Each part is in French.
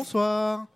Bonsoir.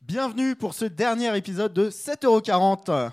Bienvenue pour ce dernier épisode de 7,40€.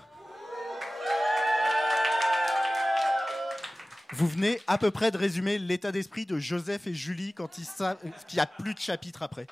Vous venez à peu près de résumer l'état d'esprit de Joseph et Julie quand ils savent qu'il n'y a plus de chapitre après.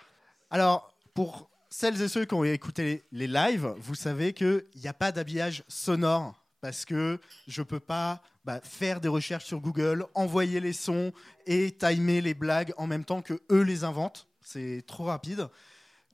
Alors, pour celles et ceux qui ont écouté les lives, vous savez qu'il n'y a pas d'habillage sonore parce que je ne peux pas bah, faire des recherches sur Google, envoyer les sons et timer les blagues en même temps que eux les inventent. C'est trop rapide.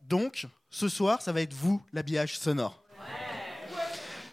Donc, ce soir, ça va être vous, l'habillage sonore.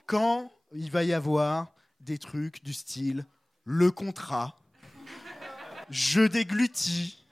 Quand il va y avoir des trucs du style le contrat, je déglutis,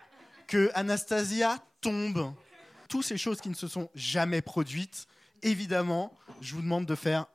que Anastasia tombe, toutes ces choses qui ne se sont jamais produites, évidemment, je vous demande de faire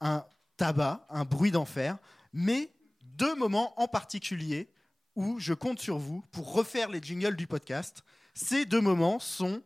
un tabac, un bruit d'enfer, mais deux moments en particulier où je compte sur vous pour refaire les jingles du podcast. Ces deux moments sont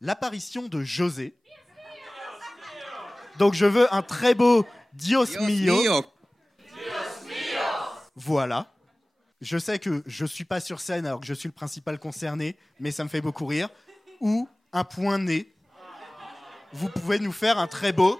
l'apparition de José. Donc je veux un très beau Dios, mio. Voilà. Je sais que je ne suis pas sur scène alors que je suis le principal concerné, mais ça me fait beaucoup rire. Ou un point nez. Vous pouvez nous faire un très beau.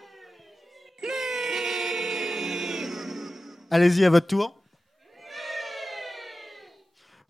Allez-y à votre tour.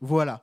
Voilà.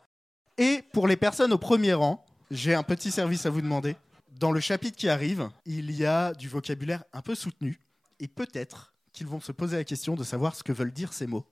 Et pour les personnes au premier rang, j'ai un petit service à vous demander. Dans le chapitre qui arrive, il y a du vocabulaire un peu soutenu. Et peut-être qu'ils vont se poser la question de savoir ce que veulent dire ces mots.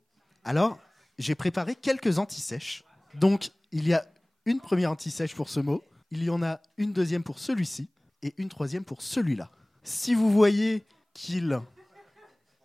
Alors, j'ai préparé quelques antisèches. Donc, il y a une première antisèche pour ce mot, il y en a une deuxième pour celui-ci et une troisième pour celui-là. Si vous voyez qu'ils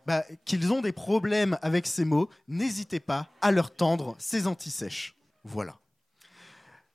bah, ont des problèmes avec ces mots, n'hésitez pas à leur tendre ces antisèches. Voilà.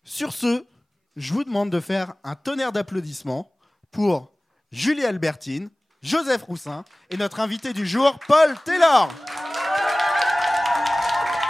Sur ce, je vous demande de faire un tonnerre d'applaudissements pour Julie Albertine, Joseph Roussin et notre invité du jour, Paul Taylor.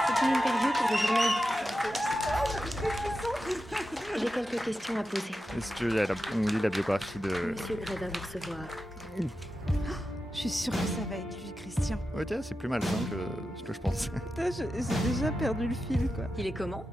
C'est une interview pour le journal. J'ai quelques questions à poser. Est-ce que la- on lit la biographie de. Monsieur Gray va vous recevoir. Je suis sûre que ça va être lui, Christian. Ok, c'est plus malsain que ce que je pensais. Putain, j'ai déjà perdu le fil, quoi. Il est comment?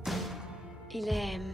Il est. hum,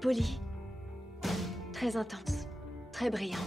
poli. Très intense. Très brillant.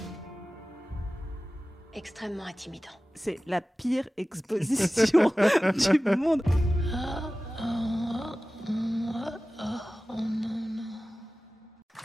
Extrêmement intimidant. C'est la pire exposition du monde.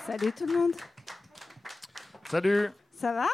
Salut tout le monde, Salut ça va?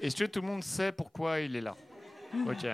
Est-ce que tout le monde sait pourquoi il est là? Ok.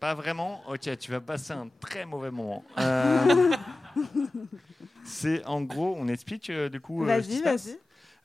Pas vraiment Ok, tu vas passer un très mauvais moment. Euh, c'est en gros, on explique euh, du coup. euh, ce qui Vas-y, se passe. vas-y.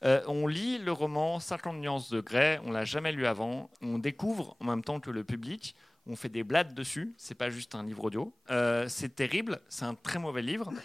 Euh, on lit le roman 50 nuances de Grey, on l'a jamais lu avant. On découvre en même temps que le public. On fait des blagues dessus. C'est pas juste un livre audio. Euh, c'est terrible. C'est un très mauvais livre.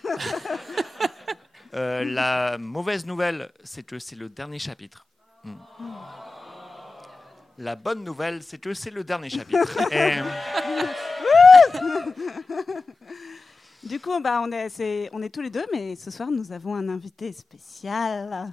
Euh, la mauvaise nouvelle, c'est que c'est le dernier chapitre. Hmm. La bonne nouvelle, c'est que c'est le dernier chapitre. Et, Du coup, bah, on, est, c'est- on est tous les deux, mais ce soir, nous avons un invité spécial.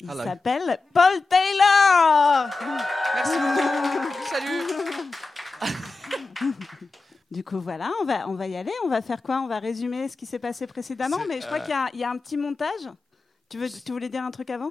Il s'appelle Paul Taylor Merci beaucoup. Salut. Du coup, voilà, on va, on va y aller. On va faire quoi? On va résumer ce qui s'est passé précédemment. Mais je crois euh, qu'il y a, il y a un petit montage. Tu, veux, tu voulais dire un truc avant?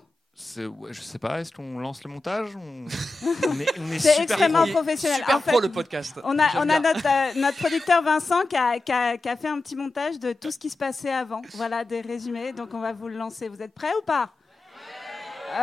Ouais, je sais pas, est-ce qu'on lance le montage on... on est, on est C'est super extrêmement pro. professionnel. Super En fait, pro le podcast. On a, J'aime on a bien. notre, euh, notre producteur Vincent qui a, qui a- qui a fait un petit montage de tout ce qui se passait avant. Voilà, des résumés. Donc, on va vous le lancer. Vous êtes prêts ou pas?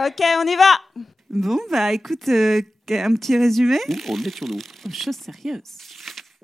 Ok, on y va Bon, bah écoute, un petit résumé. on est sur nous? Chose sérieuse.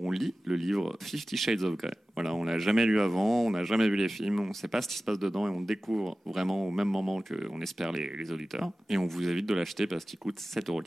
On lit le livre Fifty Shades of Grey. Voilà, on l'a jamais lu avant, on n'a jamais vu les films, on ne sait pas ce qui se passe dedans et on découvre vraiment au même moment que on espère les, les auditeurs. Et on vous invite de l'acheter parce qu'il coûte 7,40€.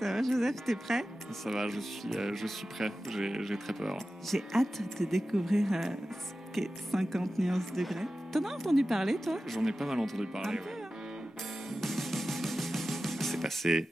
Ça va, Joseph, t'es prêt? Ça va, je suis, euh, je suis prêt, j'ai j'ai très peur. J'ai hâte de découvrir euh, ce qu'est 50 nuances de Grey. T'en as entendu parler, toi? J'en ai pas mal entendu Un parler. peu, ouais. hein C'est passé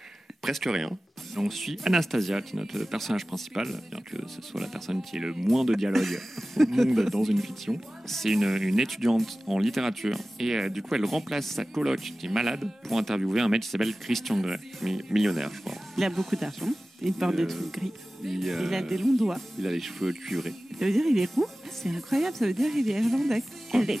presque rien. On suit Anastasia, qui est notre personnage principal, bien que ce soit la personne qui ait le moins de dialogue au monde dans une fiction. C'est une, étudiante en littérature et euh, du coup elle remplace sa coloc qui est malade pour interviewer un mec qui s'appelle Christian Grey, mi- millionnaire je crois. Il a beaucoup d'argent. Il porte des Euh, trucs gris. Il, euh, Il a des longs doigts. il a les cheveux cuivrés. Ça veut dire il est roux C'est incroyable, ça veut dire il est irlandais. Elle est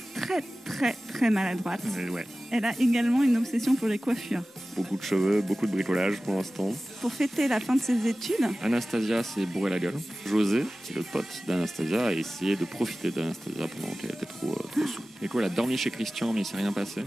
très très très maladroite. Ouais, Elle a également une obsession pour les coiffures. beaucoup de cheveux, beaucoup de bricolage pour l'instant. Pour fêter la fin de ses études, Anastasia s'est bourré la gueule. José, qui est le pote d'Anastasia, a essayé de profiter d'Anastasia pendant qu'elle était trop, euh, trop sous. Et quoi, elle a dormi chez Christian, mais il s'est rien passé?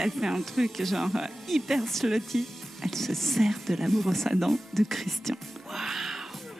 elle fait un truc genre euh, hyper slutty. Elle se sert de la brosse à dents de Christian.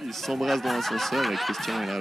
Il s'embrasse dans l'ascenseur et Christian est là,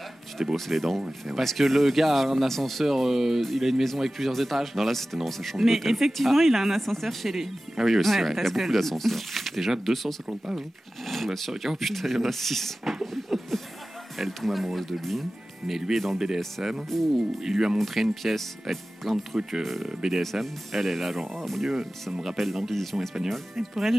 ah, tu t'es brossé les dents. Elle fait, ouais. Parce que le gars a un ascenseur, euh, il a une maison avec plusieurs étages. Non, là, c'était dans sa chambre Mais d'hôtel. effectivement, il a un ascenseur chez lui. Ah oui, aussi, Ouais, ouais, il y a que- beaucoup d'ascenseurs. Déjà 250 pages. hein. On a sûr, oh putain, il y en a 6. Elle tombe amoureuse de lui, mais lui est dans le BDSM. Ouh, il lui a montré une pièce avec plein de trucs euh, BDSM. Elle est là, genre, oh mon dieu, ça me rappelle l'Inquisition espagnole. Et pour elle,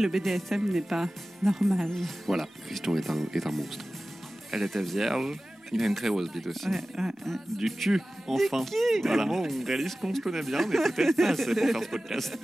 le BDSM n'est pas normal. Voilà, Christian est un, est un monstre. Elle était vierge. Il a une très grosse bite aussi. Ouais, ouais, ouais. Du cul, enfin. Voilà, on réalise qu'on se connaît bien, mais peut-être pas assez pour faire ce podcast.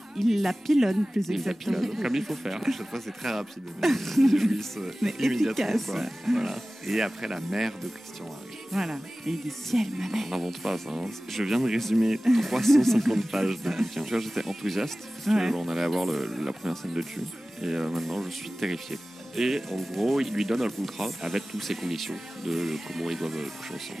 Il la pilonne plus Il exactement. comme il faut faire. Chaque fois, c'est très rapide. Mais ils jouissent euh, Mais immédiatement. efficace. Quoi. Voilà. Et après, la mère de Christian arrive. Voilà. Et il dit ciel, ma mère. On n'invente pas ça. hein. Je viens de résumer 350 pages de bouquin. Tu vois, j'étais enthousiaste. Parce Ouais. qu'on allait avoir le- la première scène de tu. Et euh, maintenant, je suis terrifié. Et en gros, il lui donne un contrat avec toutes ses conditions de comment ils doivent euh, coucher ensemble.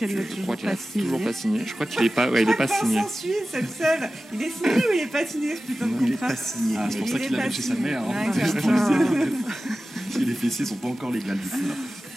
Je je crois qu'il a signé. toujours pas signé. Je crois qu'il est pas, ouais, il est pas signé. Il est signé ou il est pas signé? Ce putain de Il est pas signé. Ah, c'est pour Il ça qu'il l'a chez sa mère. hein. Les fessiers sont pas encore légales là.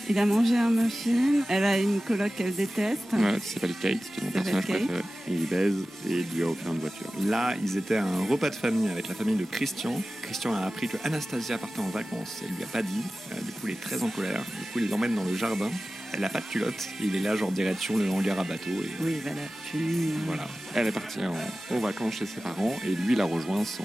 Il a mangé un muffin. Elle a une coloc qu'elle déteste. Ouais, qui s'appelle Kate, qui est mon personnage Kate. préféré. Et il baise et il lui a offert une voiture. Là, ils étaient à un repas de famille avec la famille de Christian. Christian a appris que Anastasia partait en vacances. Elle lui a pas dit. Euh, du coup, il est très en colère. Du coup, il l'emmène dans le jardin. Elle a pas de culotte. Et il est là, genre direction le hangar à bateau. Et Oui, voilà. Fini. voilà. Elle est partie en, aux vacances chez ses parents et lui l'a rejoint sans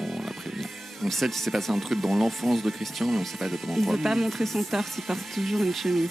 la prévenir. On sait qu'il s'est passé un truc dans l'enfance de Christian, mais on sait pas exactement Il quoi. veut pas montrer son torse, il porte toujours une chemise.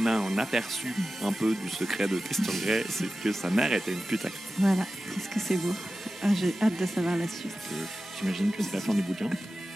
On a un aperçu un peu du secret de Christian Grey, c'est que sa mère était une putac. Voilà. Qu'est-ce que c'est beau? Ah, j'ai hâte de savoir la suite. J'imagine que c'est la fin du bouquin.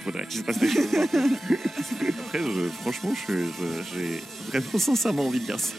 Faudrait qu'il se passe des choses. Après, je- franchement, je- je- j'ai vraiment sincèrement envie de lire ça.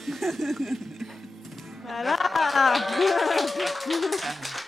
Voilà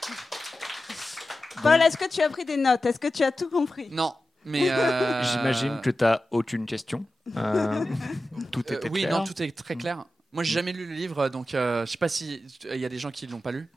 Paul, est-ce que tu as pris des notes? Est-ce que tu as tout compris? Non, mais. euh, J'imagine que tu n'as aucune question. Euh, tout euh, était oui, clair. non, tout est très clair. Moi, j'ai jamais lu le livre, donc euh, je sais pas si il y a des gens qui l'ont pas lu.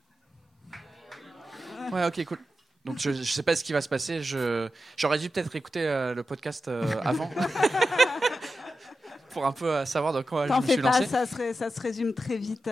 Ouais, ok, cool. Donc je, je sais pas ce qui va se passer. Je j'aurais dû peut-être écouter euh, le podcast euh, avant pour un peu euh, savoir dans quoi je me suis pas, lancé. ça se, ré- ça se résume très vite.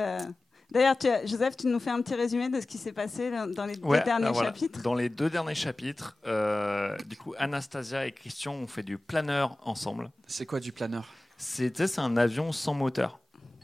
D'ailleurs, Joseph, tu nous fais un petit résumé de ce qui s'est passé dans les Ouais, deux derniers voilà. chapitres? Dans les deux derniers chapitres, euh, du coup, Anastasia et Christian ont fait du planeur ensemble. C'est quoi du planeur? C'est c'est un avion sans moteur.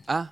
Ah,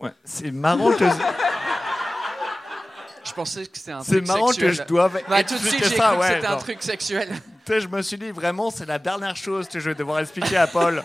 Ouais, c'est marrant que je pensais que c'était un c'est truc marrant que sexuel. je doive Bah, tout de suite, j'ai ça. cru que Ouais, c'était un truc sexuel. tu sais, je me suis dit vraiment, c'est la dernière chose que je vais devoir expliquer à Paul.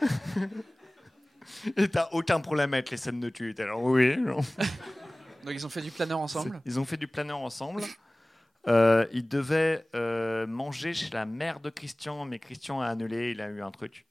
Et t'as aucun problème avec les scènes de tu. Genre, oui. non. Donc ils ont fait du planeur ensemble? Ils ont fait du planeur ensemble. Euh, ils devaient euh, manger chez la mère de Christian, mais Christian a annulé, il a eu un truc.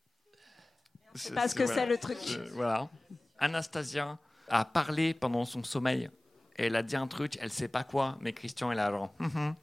C'est Parce que voilà. c'est le truc. Euh, voilà. Anastasia a parlé pendant son sommeil. Elle a dit un truc, elle sait pas quoi, mais Christian est là genre, hum.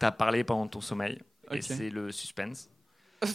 t'as parlé pendant ton sommeil. Et c'est le suspense.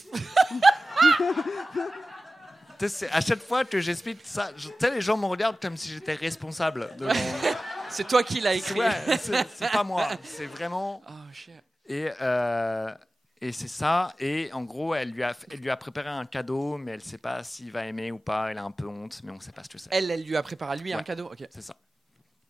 À chaque fois que j'explique ça, je- tu sais, les gens me regardent comme si j'étais responsable. C'est toi qui l'as écrit. Ouais, c'est pas moi, c'est vraiment. Oh shit. Et, euh, et c'est ça. Et en gros, elle lui, a, elle lui a préparé un cadeau, mais elle sait pas s'il va aimer ou pas. Elle a un peu honte, mais on sait pas ce que c'est. Elle, elle lui a préparé à lui un cadeau. Ok. C'est ça.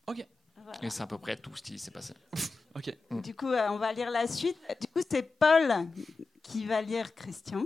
Ok. Voilà. Et c'est à peu près tout ce qui s'est passé. Ok. Du coup, euh, on va lire la suite. Du coup, c'est Paul qui va lire Christian.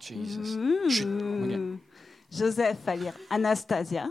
Jesus. Mmh. Chut. Ok. Joseph va lire Anastasia.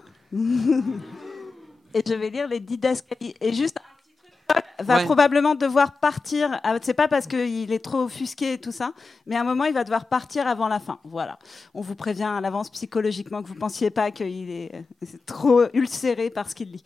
Et je vais lire les didascalies. Et juste un petit truc, Paul va Ouais. probablement devoir partir. Ah, C'est pas parce qu'il est trop offusqué et tout ça, mais à un moment, il va devoir partir avant la fin. Voilà. On vous prévient à l'avance psychologiquement que vous pensiez pas qu'il est, trop ulcéré par ce qu'il lit.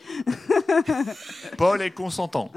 Paul est consentant.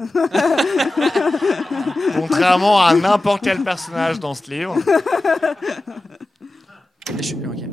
Contrairement à n'importe quel personnage dans ce livre. je suis, ok.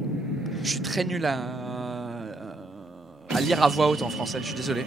Je suis très nul à, à lire à voix haute en français, je suis désolé.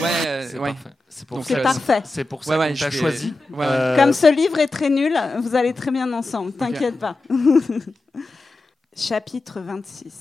Ouais, euh, C'est ouais. parfait. C'est pour Donc, ça. C'est parfait. C'est pour ça Ouais, qu'on t'a choisi. Ouais, ouais. Euh, Comme ce livre est très nul, vous allez très bien ensemble, t'inquiète pas. Chapitre 26.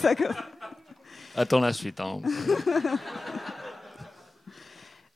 Ça commence. Attends la suite. hein.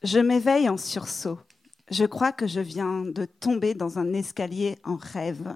Je m'éveille en sursaut. Je crois que je viens de tomber dans un escalier en rêve.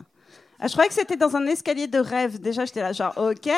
Ah, je croyais que c'était dans un escalier de rêve. Déjà, j'étais là, genre, ok.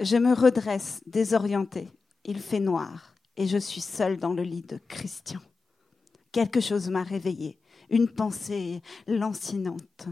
Je me redresse, désorientée. Il fait noir et je suis seule dans le lit de Christian. Quelque chose m'a réveillée, une pensée lancinante.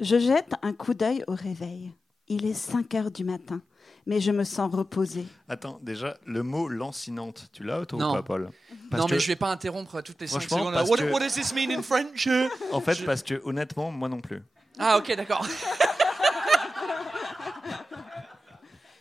Je jette un coup d'œil au réveil. Il est 5 heures du matin, mais je me sens reposée. Attends, déjà, le mot lancinante, tu l'as toi ou pas, Paul? Parce non, que- mais je vais pas interrompre toutes les 5 Franchement, secondes. parce What, que- what does this mean in French? En fait, parce que honnêtement, moi non plus. Ah, ok, d'accord.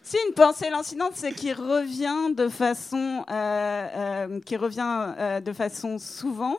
Si une pensée lancinante, c'est qui revient de façon, euh, euh, qui revient euh, de façon souvent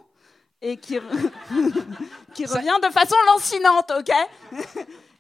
et qui, re- qui revient de façon lancinante, ok?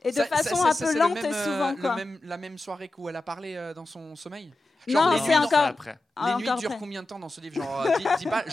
Et de Ça- façon ça- ça- un peu lente même, et souvent, quoi. même- la même soirée où elle a parlé dans son sommeil? Non, les c'est nuits- encore- après. Ah, Les nuits encore durent après. combien de temps dans ce livre Genre, euh, dis, dis pas,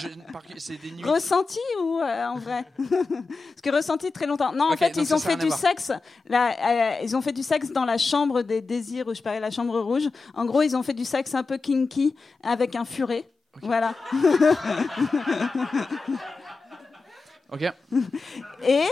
c'est des nuits. Ressenti ou euh, en vrai? Parce que ressenti très longtemps. Non, en fait, ils ont fait du sexe. Là, euh, ils ont fait du sexe dans la chambre des désirs, ou je parlais la chambre rouge. En gros, ils ont fait du sexe un peu kinky avec un furet. Voilà. Ok. Et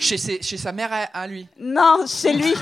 Chez, ses- chez sa mère à, à lui. non, chez lui,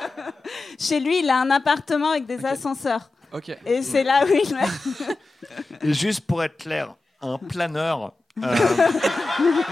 chez lui, il a un appartement avec des ascenseurs. Ok. Et c'est là où il. Et juste pour être clair, un planeur. euh,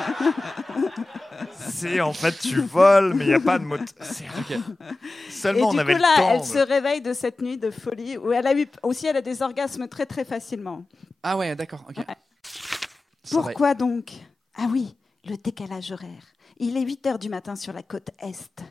c'est en fait tu voles, mais il n'y a pas de moteur. Ok. Et Seulement on du avait coup le là, temps. elle de- se réveille de cette nuit de folie où elle a eu aussi, elle a des orgasmes très très facilement. Ah ouais, d'accord. Ouais. Pourquoi donc? Ah oui, le décalage horaire. Il est 8 heures du matin sur la côte Est.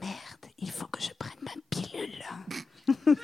Merde, il faut que je prenne ma pilule.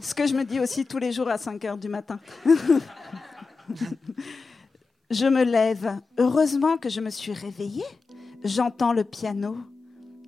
Ce que je me dis aussi tous les jours à 5 heures du matin. je me lève. Heureusement que je me suis réveillée. J'entends le piano.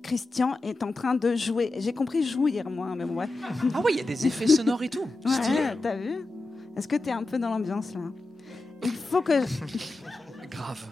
Christian est en train de jouer. J'ai compris jouir, moi, mais bon, ouais. Ah oui, il y a des effets sonores et tout. Ouais, t'as vu? Est-ce que t'es un peu dans l'ambiance, là? Il faut que... Grave.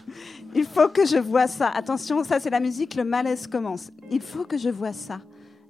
Il faut que je vois ça. Attention, ça c'est la musique, le malaise commence. Il faut que je vois ça.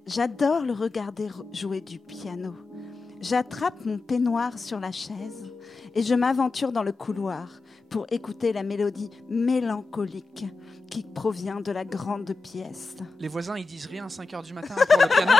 J'adore le regarder jouer du piano. J'attrape mon peignoir sur la chaise et je m'aventure dans le couloir pour écouter la mélodie mélancolique qui provient de la grande pièce. Les voisins, ils disent rien à 5h du matin pour le piano.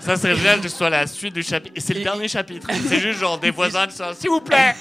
Ça serait génial que ce soit la suite du chapitre. Et c'est le Et- dernier chapitre. C'est juste genre des voisins qui sont s'il vous plaît.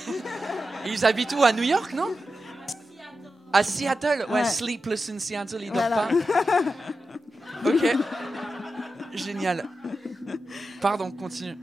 Ils habitent où? À New York, non? À Seattle Ouais, Ouais. Sleepless in Seattle, ils dorment Voilà. pas. Ok. Génial. Pardon, continue.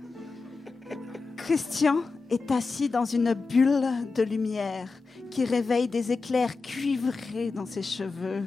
Christian est assis dans une bulle de lumière qui réveille des éclairs cuivrés dans ses cheveux.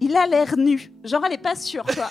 Il a l'air nu. Genre, elle n'est pas sûre, quoi.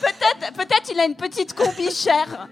peut-être, peut-être il a une petite combichère.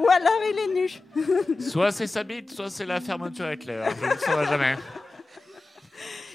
Ou alors il est nu. Soit c'est sa bite, soit c'est la fermeture éclair. Je ne saurai jamais.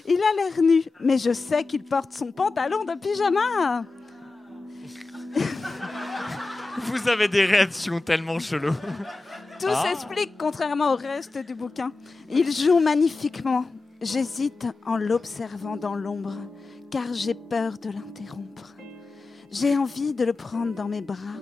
Il a l'air nu, mais je sais qu'il porte son pantalon de pyjama. Vous avez des réactions tellement cheloues. Tout Ah. s'explique contrairement au reste du bouquin. Il joue magnifiquement. J'hésite en l'observant dans l'ombre, car j'ai peur de l'interrompre. J'ai envie de le prendre dans mes bras.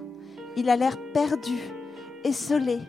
Il a l'air perdu, essolé,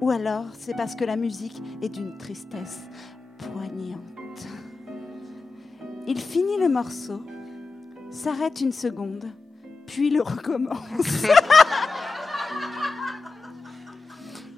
ou alors c'est parce que la musique est d'une tristesse poignante. Il finit le morceau, s'arrête une seconde, puis le recommence.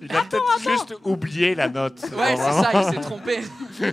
Il a peut-être juste oublié la note. Ouais, c'est ça, il s'est trompé.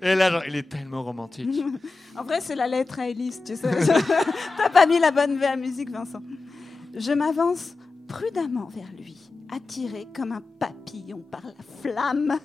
Et là, genre, il est tellement romantique. En vrai, c'est la lettre à Elise, tu sais. T'as pas mis la bonne V à musique, Vincent. Je m'avance prudemment vers lui, attiré comme un papillon par la flamme.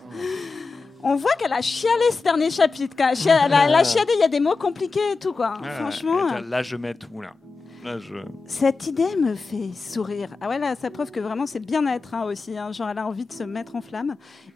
On voit qu'elle a chialé ce dernier chapitre. quand Elle a, chia- elle a- elle a chialé, il y a des mots compliqués et tout, quoi. Franchement. euh, Là, je mets tout, là. Là, je... Cette idée me fait sourire. Ah ouais, là, ça prouve que vraiment c'est bien-être hein, aussi. hein. Genre, elle a envie de se mettre en flamme.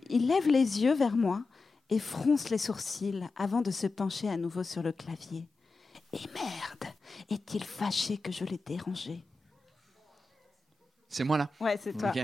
Il lève les yeux vers moi et fronce les sourcils avant de se pencher à nouveau sur le clavier. Et merde, est-il fâché que je l'ai dérangé? C'est moi là. Ouais, c'est toi. Ok.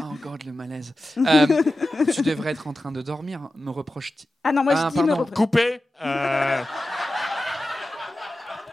oh god, le malaise. Euh, tu devrais être en train de dormir, me reproche-t-il. Ah non, moi Ah, je dis me repre- Coupé. euh,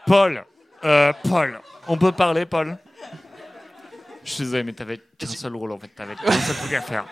Paul. euh, Paul. On peut parler, Paul? Je suis désolé, mais t'avais qu'un seul rôle en fait. T'avais qu'un seul truc à faire.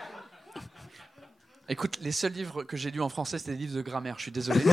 Écoute, les seuls livres que j'ai lus en français, c'était des livres de grammaire. Je suis désolé.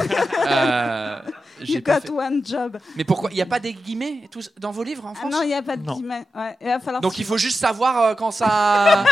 Euh, You got fait- one job. Mais pourquoi Il n'y a pas des guillemets dans vos livres en Ah France non, il n'y a pas de Non. guillemets. Ouais, il va falloir Donc il faut juste savoir euh, quand ça.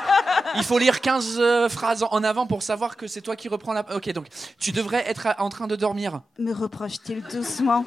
il faut lire 15 euh, phrases en avant pour savoir que c'est toi qui reprends la. Ok, donc tu devrais être à- en train de dormir. Me reproche-t-il doucement?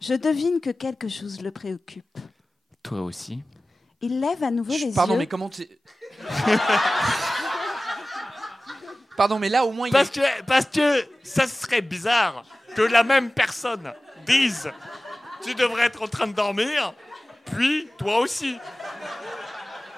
Je devine que quelque chose le préoccupe. Toi aussi. Il lève à nouveau les Pardon, yeux. mais comment tu. Pardon, mais là au moins il Parce que, parce que ça serait bizarre que la même personne dise tu devrais être en train de dormir, puis toi aussi.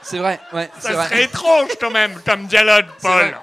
C'est vrai, ouais, c'est Ça vrai. serait étrange quand même comme dialogue, Paul. vrai.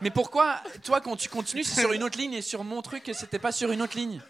Mais pourquoi, toi, quand tu continues, c'est sur une autre ligne et sur mon truc, c'était pas sur une autre ligne?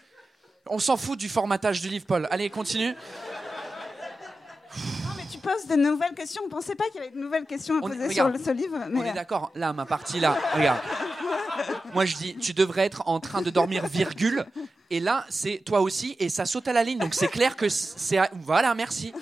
On s'en fout du formatage du livre, Paul. Allez, continue. Poses de nouvelles questions. On pensait pas qu'il y avait de nouvelles questions à On- poser regarde. sur le- ce livre. On est d'accord, là, ma partie, là, regarde. Moi, je dis, tu devrais être en train de dormir, virgule. Et là, c'est toi aussi, et ça saute à la ligne. Donc, c'est clair que c'est. Voilà, merci.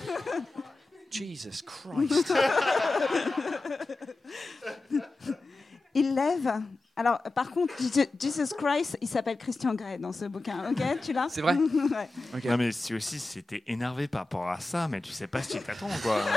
Jesus Christ. Il lève. Alors, par contre, Je- Jesus Christ, il s'appelle Christian Grey dans ce bouquin. Ok, tu l'as C'est vrai Ouais. Ok. Non mais si aussi c'était énervé par rapport à ça, mais tu sais pas ce qui t'attend quoi.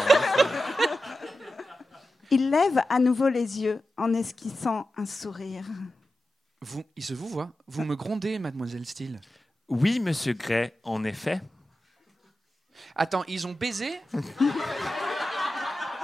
Il lève à nouveau les yeux en esquissant un sourire. Vous, il se vous voit. Vous me grondez, mademoiselle Steele. oui, monsieur Gray, en effet. Attends, ils ont baisé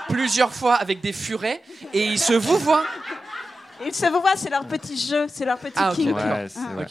plusieurs fois avec des furets et ils se vous voient. Ils se voient, c'est leur petit jeu, c'est leur petit Ah, kink. Ouais, Ah.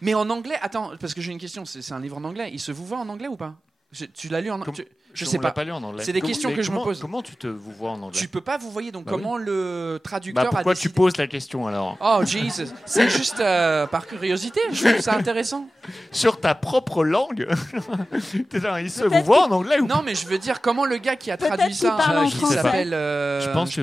Mais en anglais, attends, parce que j'ai une question, c'est c'est un livre en anglais. Il se vous voit en anglais ou pas? Je- Tu l'as lu en tu- Je On sais pas. pas lu en anglais. C'est des Comment- questions que je me pose. Comment tu te vous vois en anglais Tu peux pas vous voyez, donc Bah comment le traducteur Bah pourquoi a tu poses la question alors Oh Jesus, c'est juste euh, par curiosité, je trouve ça intéressant. Sur ta propre langue Il se vous voit en anglais ou Non, mais je veux dire comment le gars qui a traduit ça, euh, qui s'appelle euh, Je pense que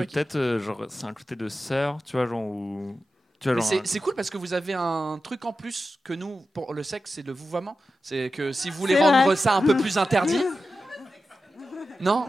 peut-être genre c'est un côté de sœur, tu vois ou genre c'est c'est cool parce que vous avez un truc en plus que nous pour le sexe, c'est le vouvoiement. C'est que si vous voulez C'est rendre vrai. ça un peu plus interdit. Non,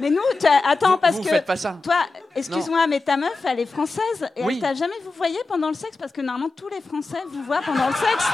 Mais nous, attends, vous, parce vous que faites pas ça. toi, excuse-moi, mais ta meuf, elle est française et Oui. elle t'a jamais vous voyez pendant le sexe? Parce que normalement tous les Français vous voient pendant le sexe.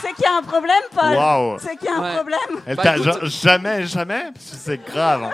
c'est qu'il y a un problème, Paul. Waouh C'est qu'il y a un Ouais. problème. Elle Bah, t'a jamais jamais que c'est grave. hein.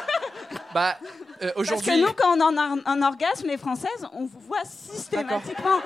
Bah euh, Parce que nous, quand on a un, un orgasme, les Françaises, on vous voit systématiquement.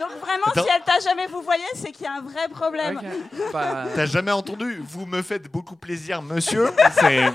Donc vraiment, Attends. si elle t'a jamais vous voyez, c'est qu'il y a un vrai problème. Ok. Bah, T'as jamais entendu Vous me faites beaucoup plaisir, monsieur. C'est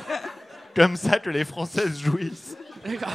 comme ça que les Françaises jouissent. d'accord.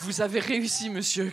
Vous avez réussi, monsieur.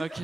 ok.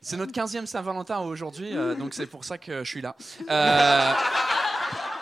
C'est notre 15e Saint-Valentin aujourd'hui, euh, donc c'est pour ça que je suis là. Euh,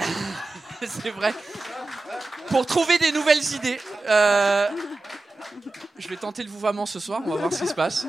c'est vrai. Pour trouver des nouvelles idées. euh, Je vais tenter le vouvoiement ce soir, on va voir ce qui se passe.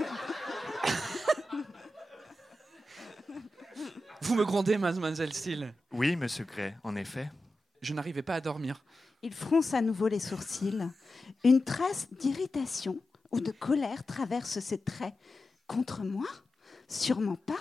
Vous me grondez, mademoiselle Steele. Oui, monsieur Gray, en effet. Je n'arrivais pas à dormir. Il fronce à nouveau les sourcils. Une trace d'irritation ou de colère traverse ses traits. Contre moi? Sûrement pas.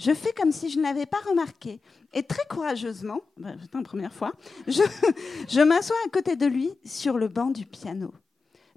Je fais comme si je n'avais pas remarqué. Et très courageusement, bah, putain, première fois, je, je m'assois à côté de lui sur le banc du piano.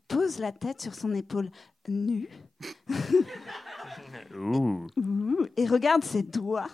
Pose la tête sur son épaule nue Ouh. et regarde ses doigts.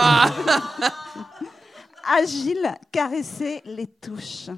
Agile, caresser les touches.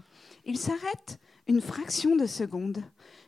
Il s'arrête une fraction de seconde,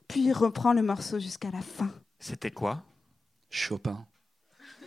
puis il reprend le morceau jusqu'à la fin. C'était quoi? Chopin.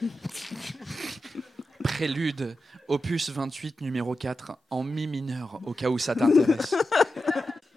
Prélude, opus 28, numéro 4, en mi mineur, au cas où ça t'intéresse.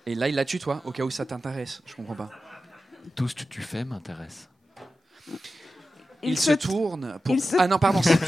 Et là, il l'a tu toi, au cas où ça t'intéresse. Je comprends pas. Tout ce que tu fais m'intéresse. Il, se, tourne pour. il se- Ah non, pardon. c'est-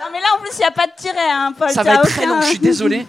Non, mais là, en plus, il n'y a pas de tiret, hein, Paul. Ça va être très long, je suis désolé.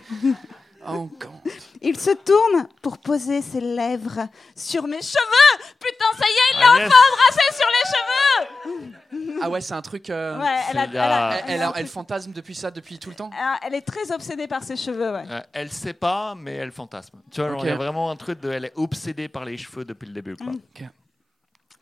Encore. Il se tourne pour poser ses lèvres sur mes cheveux. Putain, ça y est, il l'a Ah, enfin yes. embrassé sur les cheveux. Ah ouais, c'est un truc. euh, Ouais, elle a, c'est elle, a- la- Elle, elle, a- elle fantasme depuis ça, depuis tout le temps Ah, elle est très obsédée par ses cheveux, ouais. Euh, elle sait pas, mais elle fantasme. Tu vois, il y a vraiment un truc de. Elle est obsédée par les cheveux depuis le début. Quoi. Mm.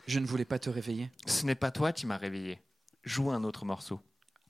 Je ne voulais pas te réveiller. Ce n'est pas toi qui m'as réveillé. Joue un autre morceau.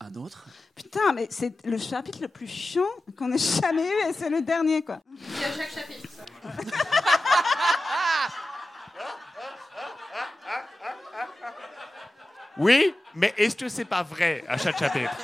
Un autre Putain, mais c'est le chapitre le plus chiant qu'on ait jamais eu et c'est le dernier, quoi. Oui, mais est-ce que c'est pas vrai à chaque chapitre?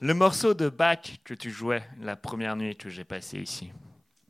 Le morceau de Bach que tu jouais la première nuit que j'ai passée ici.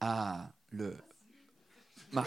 Ah, le. Mar-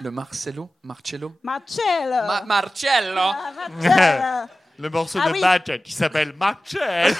le Marcello Marcello? Marcello. Ma- Marcello Ah, Marcello. Le morceau Ah de oui. Qui s'appelle Marcel.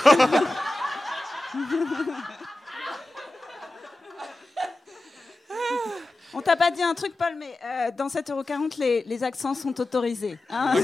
On t'a pas dit un truc, Paul, mais euh, dans 7,40€, les, les accents sont autorisés. hein.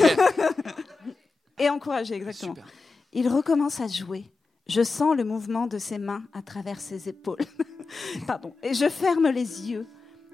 Et encouragés, exactement. Super. Il recommence à jouer. Je sens le mouvement de ses mains à travers ses épaules. Pardon. Et je ferme les yeux.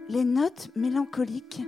Les notes mélancoliques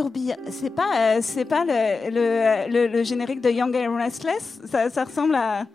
tourbillonnent. C'est pas, euh, c'est pas le, le, le- le générique de Young and Restless? Ça, ça ressemble à.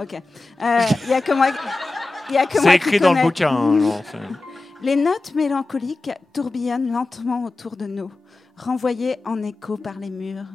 Ok. Euh, Il y a que moi. Y a que moi C'est qui écrit dans le bouquin. hein, genre, Les notes mélancoliques tourbillonnent lentement autour de nous, renvoyées en écho par les murs.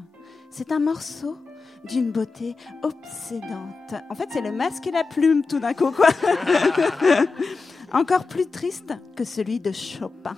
C'est un morceau d'une beauté obsédante. En fait, c'est le masque et la plume tout d'un coup, quoi. Encore plus triste que celui de Chopin.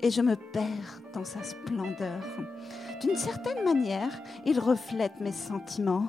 Et je me perds dans sa splendeur. D'une certaine manière, il reflète mes sentiments,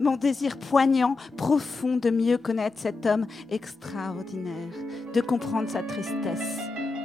mon désir poignant, profond de mieux connaître cet homme extraordinaire, de comprendre sa tristesse.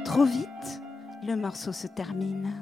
Trop vite, le morceau se termine.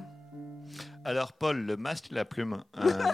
Alors, Paul, le masque et la plume. euh,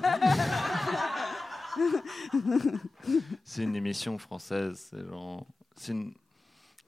c'est une émission française. C'est genre- c'est une,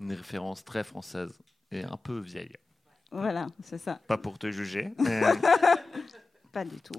une référence très française et un peu vieille. Voilà, c'est ça. Pas pour te juger, mais Pas du tout.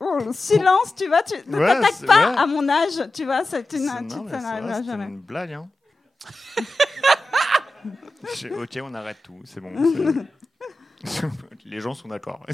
Oh, le silence, tu vois, tu ne Ouais, t'attaques c'est- pas ouais. à mon âge, tu vois, c'est une, c'est- tu- non, ça c'est n'arrivera jamais. une blague. Hein. Je- ok, on arrête tout, c'est bon. c'est- Les gens sont d'accord.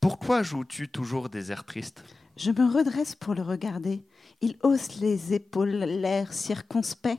Pourquoi joues-tu toujours des airs tristes? Je me redresse pour le regarder. Il hausse les épaules, l'air circonspect.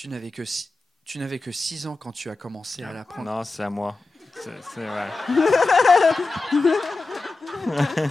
Tu n'avais que six... tu n'avais que 6 ans quand tu as commencé à l'apprendre. Non, c'est à moi. C'est c'est vrai.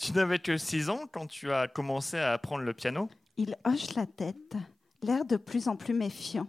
tu n'avais que 6 ans quand tu as commencé à apprendre le piano? Il hoche la tête, l'air de plus en plus méfiant.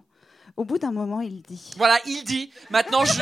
Au bout d'un moment, il dit Voilà, il dit. Maintenant, je.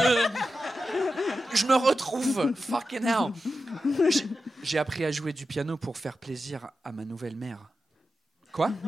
Je me retrouve. Fucking hell. J'ai- appris à jouer du piano pour faire plaisir à ma nouvelle mère. Quoi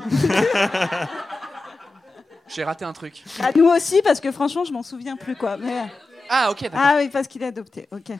J'ai raté un truc. À nous aussi, parce que franchement, je m'en souviens plus, quoi. Mais... Ah, ok, d'accord. Ah oui, parce qu'il est adopté, ok.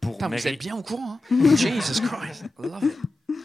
pour, Putain, vous êtes bien au courant, hein Jesus Christ. I love it.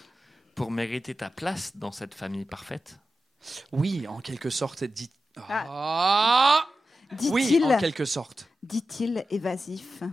pour mériter ta place dans cette famille parfaite Oui, en quelque sorte, dit. Ah. Ah oui, Dit-il, en quelque sorte. dit-il évasif.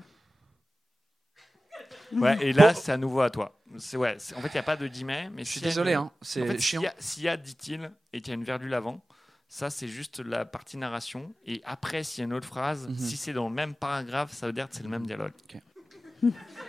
Ouais, et là, c'est à nouveau à toi. C'est ouais, c'est- en fait, il n'y a pas de guillemets. Mais Je suis s'il y a désolé, une- hein, c'est En fait, chiant. S'il y a- s'il y a, dit-il, et qu'il y a une virgule avant, ça, c'est juste la partie narration. Et après, s'il y a une autre phrase, Mhm. si c'est dans le même paragraphe, ça veut dire que c'est le même dialogue.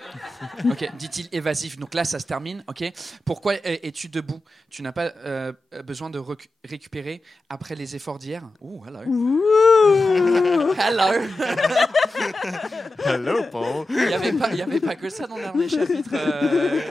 Ok, dit-il évasif. Donc là, ça se termine. Ok. Pourquoi es- es-tu debout? Tu n'as pas euh, besoin de récupérer après les efforts d'hier? Ouh, hello. hello. Hello, Paul. Il n'y avait pas que ça dans le dernier chapitre. euh.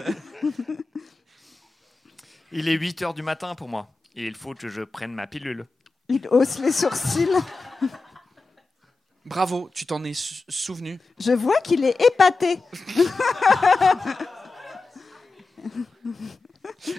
Il est 8 heures du matin pour moi. Et il faut que je prenne ma pilule. Il hausse les sourcils. Bravo, tu t'en es sou- souvenu. Je vois qu'il est épaté.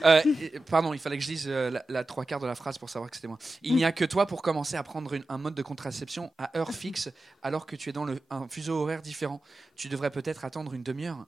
Euh, et- pardon, il fallait que je dise euh, la, la trois quarts de la phrase pour savoir que c'était moi. Il n'y a que toi pour commencer à prendre une- un mode de contraception à heure fixe alors que tu es dans le, un fuseau horaire différent. Tu devrais peut-être attendre une demi-heure,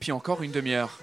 puis encore une demi-heure.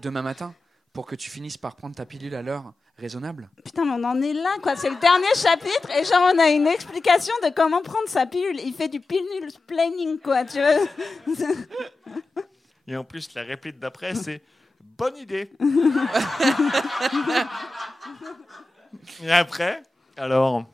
Demain matin, pour que tu finisses par prendre ta pilule à l'heure raisonnable. Putain, mais on en est là, quoi. C'est le dernier chapitre et genre, on a une explication de comment prendre sa pilule. Il fait du pilule planning, quoi, tu vois. Et en plus, la réplique d'après, c'est bonne idée. Et après, alors,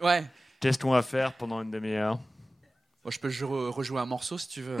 Ouais. qu'est-ce qu'on va faire pendant une demi-heure? Bon, je peux re- rejouer un morceau si tu veux.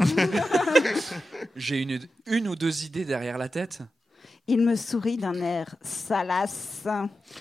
J'ai une, une ou deux idées derrière la tête. Il me sourit d'un air salace.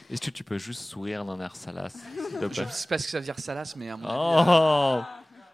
Est-ce que tu peux juste sourire d'un air salace s'il te Je plaît? sais pas ce que ça veut dire salace, mais à mon avis,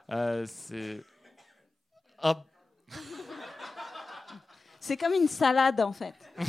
Oh Euh, C'est. C'est comme une salade, en fait.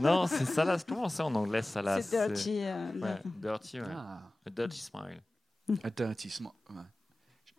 Non, c'est salace. Comment c'est en anglais, salace? C'est dirty. euh, Ouais, dirty, ouais. Ah, A dirty smile. un dirtissement. Ouais.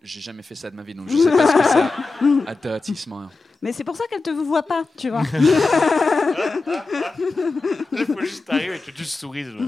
J'ai jamais fait ça de ma vie, donc je sais pas ce que c'est. Un dirtissement. Mais c'est pour ça qu'elle te vous voit pas, tu vois. Il faut juste arriver et que tu souris. là.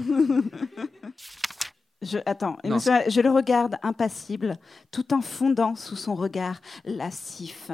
Je, attends, Non, je le regarde impassible, tout en fondant sous son regard lascif.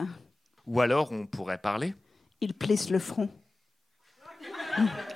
Ou alors, on pourrait parler. Il plisse le front.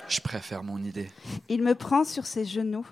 Je préfère mon idée. Il me prend sur ses genoux.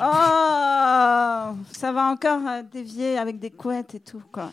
Oh Ça va encore euh, dévier avec des couettes et tout, quoi.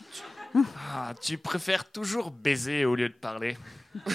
Ah, tu préfères toujours baiser au lieu de parler.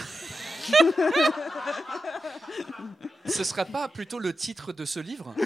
Ce serait pas plutôt le titre de ce livre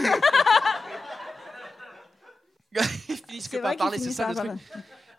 Ils finissent que par parler, c'est ça le par truc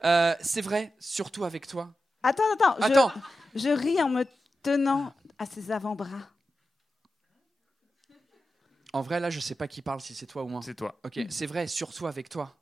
Euh, C'est vrai, surtout avec toi. Attends, attends, je, Attends, je ris en me tenant à ses avant-bras. En vrai, là, je sais pas qui parle, si c'est toi ou moi. C'est toi. Ok, c'est vrai, surtout avec toi.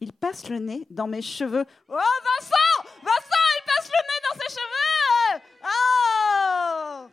Il passe le nez dans mes cheveux. Oh, Vincent Vincent, il passe le nez dans ses cheveux Oh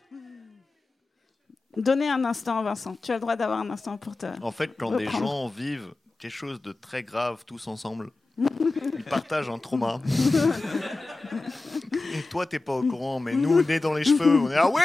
Donnez un instant, Vincent. Tu as le droit d'avoir un instant pour te... En fait, quand des gens vivent quelque chose de très grave tous ensemble, ils partagent un trauma. Et toi, t'es pas au courant, mais nous, on est dans les cheveux. On est ah oui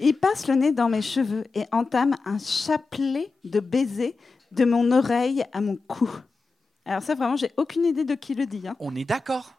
Il passe le nez dans mes cheveux et entame un chapelet de baisers de mon oreille à mon cou. Alors ça, vraiment, j'ai aucune idée de qui le dit. hein. On est d'accord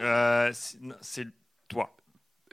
Euh, c'est- non, C'est toi.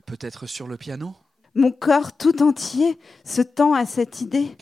Peut-être sur le piano? Mon corps tout entier se tend à cette idée.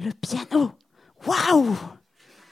Le piano Waouh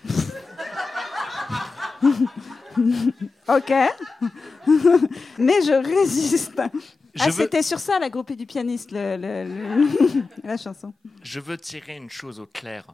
Ok. Mais je résiste. Je ah, veux, c'était sur ça la groupie du pianiste, le- le- le- la chanson. je veux tirer une chose au clair.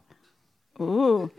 Oh.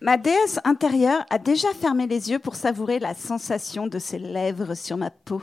Ma déesse intérieure a déjà fermé les yeux pour savourer la sensation de ses lèvres sur ma peau.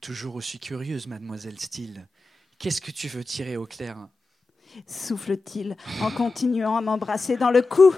Toujours aussi curieuse, mademoiselle Steele. Qu'est-ce que tu veux tirer au clair? Souffle-t-il en continuant à m'embrasser dans le cou?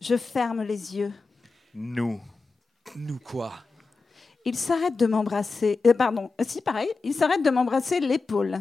Je ferme les yeux. Nous. Nous quoi? Il s'arrête de m'embrasser. euh, pardon, euh, si pareil, il s'arrête de m'embrasser l'épaule.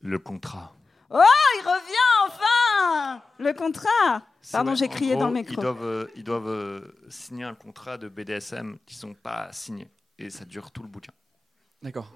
Le contrat. Oh, il revient enfin Le contrat Pardon, j'ai crié gros, dans le micro. Ils doivent, euh, ils doivent euh, signer un contrat de BDSM qui sont pas signés. Et ça dure tout le bouquin. D'accord.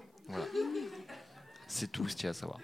C'est tout ce qu'il y a à savoir.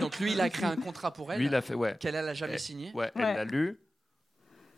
Donc lui, il a créé un contrat pour elle, Lui, il a fait, ouais. qu'elle elle a jamais signé. Ouais, elle Ouais. l'a lu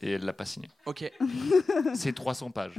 et elle l'a pas signé. Ok. C'est 300 pages.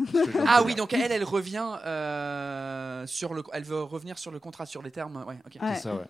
Ah oui, donc elle, elle revient euh, sur le, elle veut revenir sur le contrat, sur les termes. Ouais, ok. Ouais. C'est ça, ouais.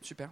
Super.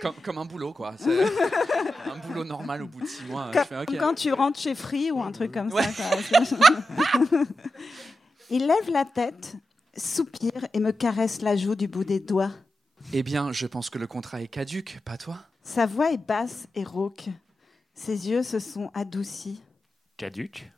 comme, comme un boulot, quoi. C'est un boulot normal au bout de six mois. Quand, Je fais, ok. quand tu rentres chez Free ou un truc comme Ouais. ça. il lève la tête, soupire et me caresse la joue du bout des doigts. Eh bien, je pense que le contrat est caduque, pas toi? Sa voix est basse et rauque. Ses yeux se sont adoucis. Caduc.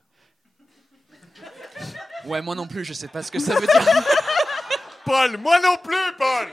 Ouais, moi non plus, je sais pas ce que ça veut dire. Paul, moi non plus, Paul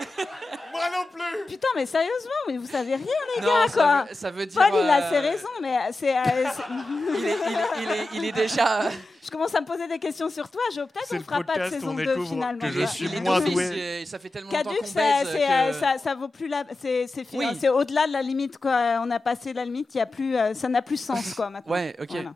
Moi non plus Putain, mais sérieusement, mais vous savez rien, les non, gars, ça quoi. veut, ça veut dire. Paul, il a euh, ses raisons, mais c'est, euh, c'est- Il est, il est- il est- il est déjà. je commence à me poser des questions sur toi. Je, peut-être C'est on le fera pas de podcast, saison on 2 découvre finalement. que je il est- suis il est moins doué. Ça fait tellement longtemps Caduc, qu'on ça, baise c'est, que- euh, ça, ça vaut plus la, c'est, c'est, fini. Oui. c'est au-delà de la limite, quoi. On a passé la limite, il y a plus, euh, ça n'a plus sens, quoi, maintenant. Ouais, ok. Voilà.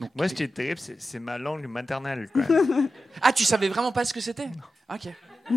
Donc, Moi, ce qui est terrible, c'est c'est ma langue maternelle, quand même. Ah, tu savais vraiment pas ce que c'était? Ok.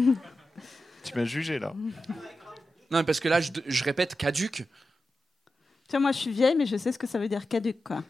tu m'as jugé, là. Non, parce que là, je, je répète caduque. Tu vois, moi, je suis vieille, mais je sais ce que ça veut dire caduc, quoi.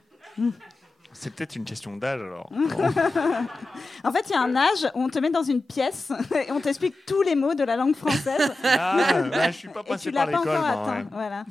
C'est peut-être une question d'âge alors. En fait, il y a un âge où on te met dans une pièce et on t'explique tous les mots de la langue française. Ah, bah, je suis pas et passé tu par l'as pas l'école. ouais. Voilà.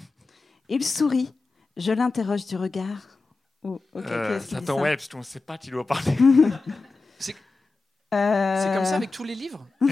Il sourit. Je l'interroge du regard. Oh, ok, qui Euh, qui parce qu'on sait pas, tu dois parler. C'est Euh, c'est comme ça avec tous les livres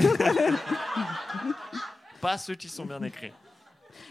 pas ceux qui sont bien écrits.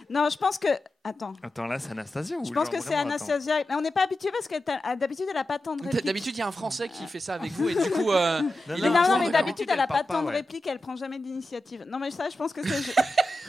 Non, je pense que. Attends. Attends, là, c'est Anastasia ou Je pense que c'est. Anastasia. Mais on n'est pas habitué parce que t'as- d'habitude, elle n'a pas tant de répliques. D'habitude, il y a un Français qui fait ça avec vous et du coup, euh, Non, il non, mais d'habitude, elle n'a pas parle tant de répliques, elle prend jamais d'initiative. Non, mais ça, je pense que c'est.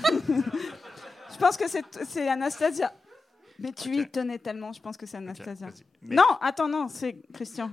je pense que c'est c'est Anastasia. Mais tu y tenais tellement, je pense que c'est Anastasia. Mais- Non, attends, non, c'est Christian.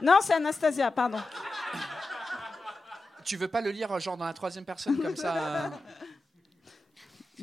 Non, c'est Anastasia, pardon. Tu veux pas le lire genre dans la troisième personne comme ça euh,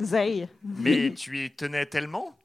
Zay. Mais tu y tenais tellement?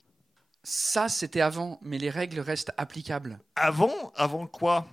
Ça, c'était avant, mais les règles restent applicables. Avant? Avant quoi?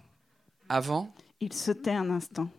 Avant, Il se tait un instant.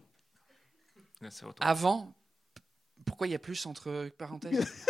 Là, avant. Pourquoi il y a plus entre parenthèses?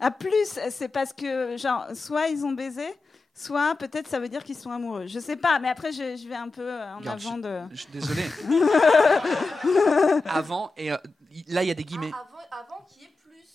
À plus, c'est parce que, genre, soit ils ont baisé, soit peut-être ça veut dire qu'ils sont amoureux. Je sais pas, mais après, je, je vais un peu euh, en avant de. Je suis désolé. avant, et euh, là, il y a des guillemets. Avant, avant qu'il y ait plus.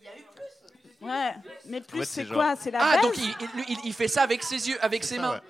Il y a eu plus. Ouais, mais plus, fait, c'est quoi C'est la Ah, donc il, il- il- fait ça avec ses yeux, avec ses Ça, mains.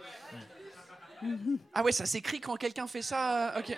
ouais. Ah ouais, ça s'écrit quand quelqu'un fait ça. euh, Ok.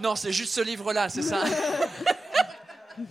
Non, c'est juste ce livre-là, c'est ça.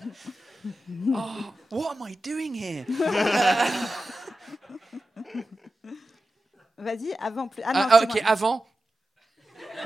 oh, what am I doing here? Vas-y, avant plus. Ah non, Ah, ah, ok, avant.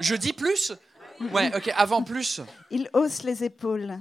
Je dis plus? Ouais, ok, avant plus. Il hausse les épaules.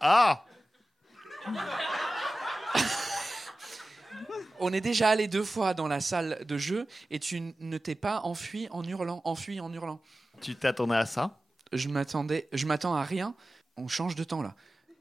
Ah On est déjà allé deux fois dans la salle de jeu et tu ne t'es pas enfui en hurlant, enfui en hurlant. Tu t'attendais à ça? Je m'attendais, je m'attends à rien. On change de temps là.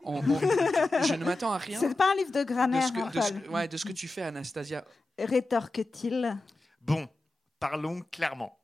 On- on- je ne m'attends à rien. C'est pas un livre de De grammaire, ce, que, de, ce, Raphaël. ouais, de ce que tu fais, Anastasia. Rétorque-t-il? Bon, parlons clairement.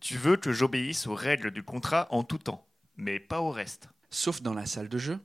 Tu veux que j'obéisse aux règles du contrat en tout temps, mais pas au reste. Sauf dans la salle de jeu.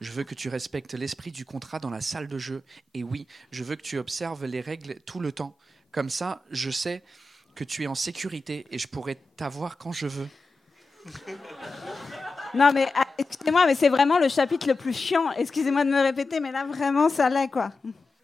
Je veux que tu respectes l'esprit du contrat dans la salle de jeu. Et oui, je veux que tu observes les règles tout le temps. Comme ça, je sais que tu es en sécurité et je pourrai t'avoir quand je veux. Non, mais ah, excusez-moi, mais c'est vraiment le chapitre le plus chiant. Excusez-moi de me répéter, mais là, vraiment, ça l'est, quoi.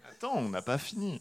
Attends, on n'a pas fini.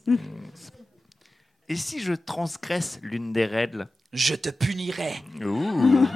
Et si je transgresse l'une des règles? Je te punirai. Ouh.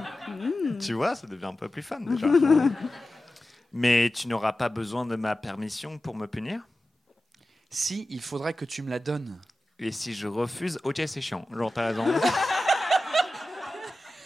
Tu vois, ça devient un peu plus fun déjà. Mais tu n'auras pas besoin de ma permission pour me punir? Si, il faudra que tu me la donnes. Et si je refuse, ok, c'est chiant. Genre, t'as raison.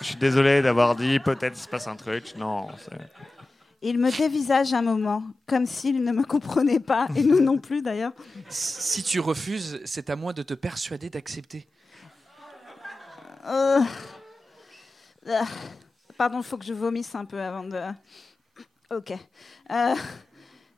Je suis désolé d'avoir dit peut-être il se passe un truc. Non, c'est- Il me dévisage un moment, comme s'il ne me comprenait pas, et nous non plus d'ailleurs. Si tu refuses, c'est à moi de te persuader d'accepter. Euh, euh, Pardon, il faut que je vomisse un peu avant de... Ok. Euh,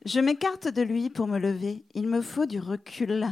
Je m'écarte de lui pour me lever. Il me faut du recul.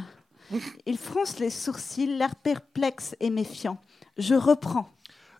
Il fronce les sourcils, l'air perplexe et méfiant. Je reprends.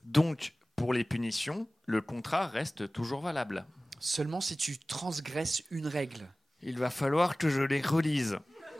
Donc, pour les punitions, le contrat reste toujours valable. Seulement si tu transgresses une règle. Il va falloir que je les relise.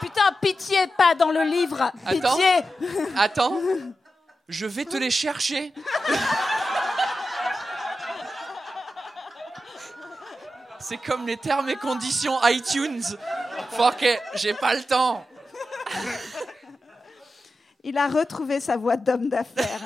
Putain, pitié, pas dans le livre. Attends. Pitié. Attends, je vais te les chercher. C'est comme les termes et conditions iTunes. Fuck j'ai pas le temps. Il a retrouvé sa voix d'homme d'affaires.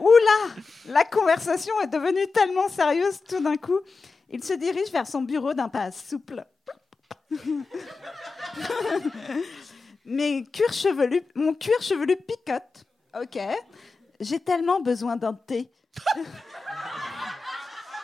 Oula La conversation est devenue tellement sérieuse tout d'un coup. Il se dirige vers son bureau d'un pas souple. Mes cuirs chevelus, mon cuir chevelu picote. Ok. J'ai tellement besoin d'un thé.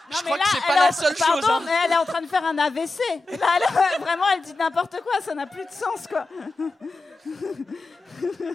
Je Non, mais crois là, que c'est elle pas est la en- seule pardon, chose. hein. mais elle est en train de faire un AVC. Là, elle- vraiment, elle dit n'importe quoi, ça n'a plus de sens, quoi.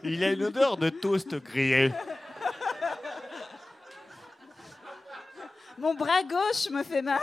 Il a une odeur de toast grillé. Mon bras gauche me fait mal.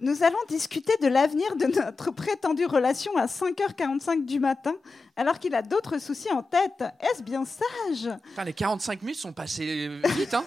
Nous allons discuter de l'avenir de notre prétendue relation à 5h45 du matin, alors qu'il a d'autres soucis en tête. Est-ce bien sage? Putain, les 45 minutes sont passées vite, hein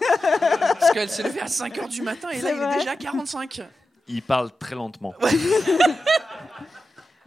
Parce qu'elle s'est levée à 5h du matin et là, il est déjà 45. Il parle très lentement.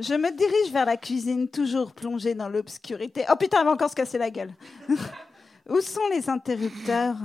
Je me dirige vers la cuisine, toujours plongée dans l'obscurité. Oh putain, elle va encore se casser la gueule. Où sont les interrupteurs?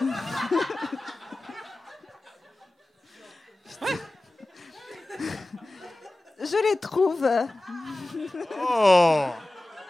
Je les trouve. Oh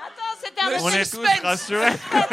Attends, c'était un On est tous rassurés.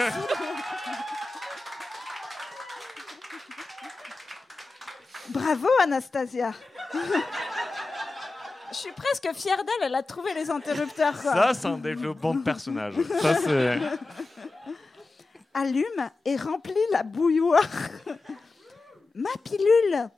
Bravo, Anastasia. Je suis presque fière d'elle, elle a trouvé les interrupteurs. quoi. Ça, c'est un développement de personnage. Ça, c'est. allume et remplit la bouilloire. Ma pilule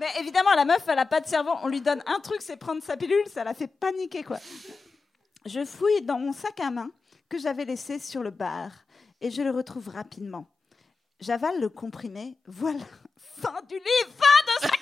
Mais évidemment, la meuf, elle a pas de cerveau. On lui donne un truc, c'est prendre sa pilule, ça la fait paniquer, quoi. Je fouille dans mon sac à main que j'avais laissé sur le bar et je le retrouve rapidement. J'avale le comprimé. Voilà. Fin du livre. Fin de 51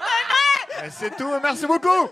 Eh, C'est tout, merci beaucoup.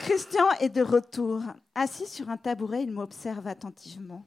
Christian est de retour. Assis sur un tabouret, il m'observe attentivement.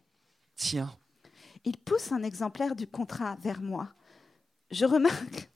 Tiens. Il pousse un exemplaire du contrat vers moi. Je remarque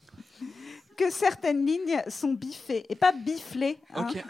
que certaines lignes sont biffées et pas biflées. hein. Ok.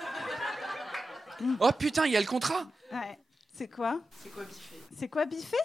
Oh putain, il y a le contrat Ouais. C'est quoi? C'est quoi biffé? C'est quoi biffé?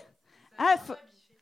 Ah, faut-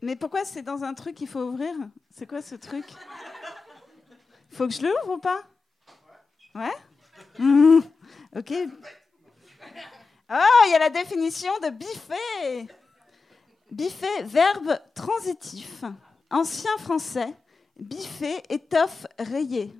mais pourquoi c'est dans un truc qu'il faut ouvrir? C'est quoi ce truc? Faut que je le ouvre ou pas? Ouais. Ok. Oh, il y a la définition de biffer. Biffer, verbe transitif. Ancien français, biffer, étoffe, rayer.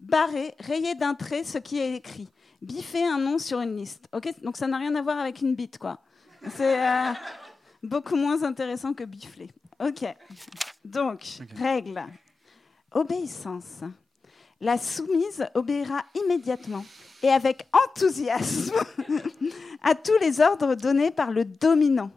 Barrer, rayer d'un trait ce qui est écrit. Biffer un nom sur une liste. Ok, donc ça n'a rien à voir avec une bite, quoi. C'est euh, beaucoup moins intéressant que bifler. Ok. Donc, règle. Obéissance. La soumise obéira immédiatement et avec enthousiasme à tous les ordres donnés par le dominant.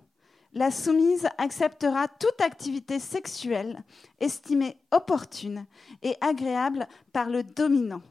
La soumise acceptera toute activité sexuelle estimée opportune et agréable par le dominant,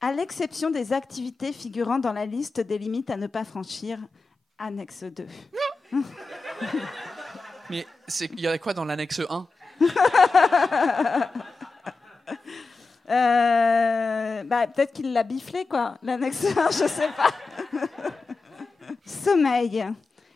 à l'exception des activités figurant dans la liste des limites à ne pas franchir, annexe 2. Mais il y a quoi dans l'annexe 1 Euh, bah, Peut-être qu'il l'a biflé, quoi. L'annexe 1, je sais pas. Sommeil.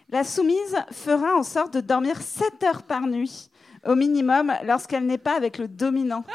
La soumise fera en sorte de dormir 7 heures par nuit, au minimum, lorsqu'elle n'est pas avec le dominant.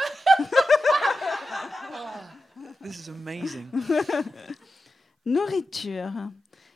This is amazing. Nourriture.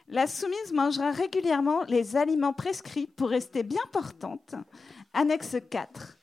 La soumise mangera régulièrement les aliments prescrits pour rester bien portante. Annexe 4.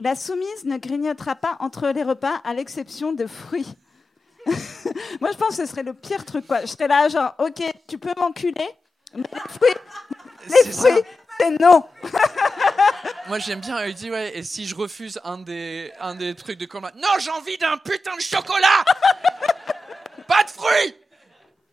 La soumise ne grignotera pas entre les repas à l'exception de fruits. Moi, je pense que ce serait le pire truc. Quoi. Je serais là, genre, ok, tu peux m'enculer, mais les fruits, les fruits, c'est non. Moi j'aime bien, il dit ouais, et si je refuse un des, un des trucs de combat Non, j'ai envie d'un putain de chocolat Pas de fruits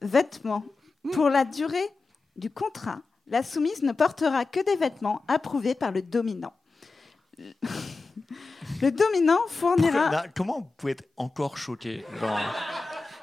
Vêtements. Pour la durée du contrat, la soumise ne portera que des vêtements approuvés par le dominant. Le dominant fournira. Là, comment vous pouvez être encore choqué Genre,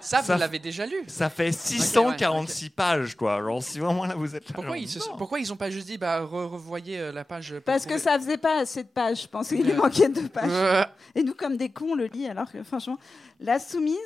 Ça, Ça- vous l'avez déjà lu Ça fait 646 pages, quoi. Genre, si vraiment là vous êtes là. Pourquoi genre, ils, se, pourquoi ils ont pas juste dit bah re- revoyez euh, la page Parce que ça faisait pas assez de pages, je pense. Il lui Ouais. manquait deux pages. Euh, Et nous, comme des cons, on le lit, alors que franchement, la soumise,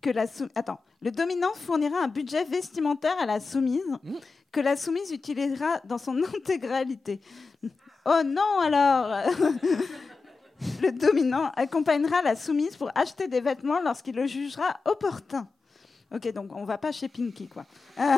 que la sou- Attends, le dominant fournira un budget vestimentaire à la soumise, Mm. que la soumise utilisera dans son intégralité. Oh non, alors Le dominant accompagnera la soumise pour acheter des vêtements lorsqu'il le jugera opportun. Ok, donc on va pas chez Pinky, quoi. Euh,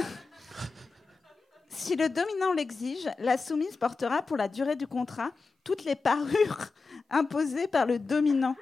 si le dominant l'exige, la soumise portera pour la durée du contrat toutes les parures imposées par le dominant,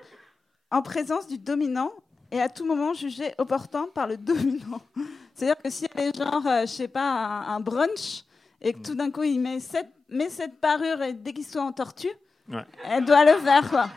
en présence du dominant et à tout moment jugées opportun par le dominant. C'est-à-dire que si elle est genre, euh, je sais pas, un, un brunch, et que tout d'un coup il met cette, met cette parure et dès qu'il soit en tortue, Ouais. elle doit le faire, quoi.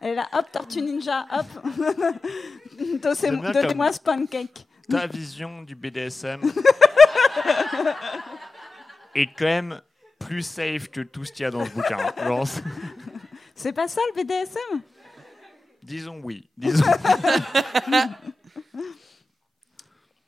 Elle est là, hop, tortue ninja, hop. Donnez-moi ce pancake. Ta vision du BDSM est quand même plus safe que tout ce qu'il y a dans ce bouquin. Genre, c'est- C'est pas ça le BDSM Disons oui. Disons.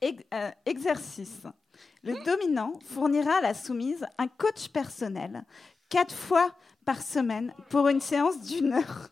Ex- euh, exercice. Le dominant fournira à la soumise un coach personnel quatre fois par semaine pour une séance d'une heure,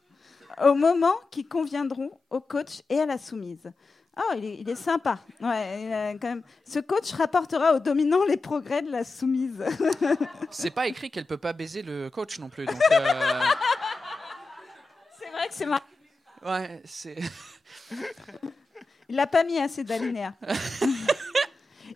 au moment qui conviendront au coach et à la soumise. Oh, il est, il est sympa. Ouais, il a quand même... Ce coach rapportera au dominant les progrès de la soumise. C'est pas écrit qu'elle peut pas baiser le coach non plus. Donc, euh, C'est vrai que c'est marrant. ouais, c'est. Il n'a pas mis assez d'alinéas.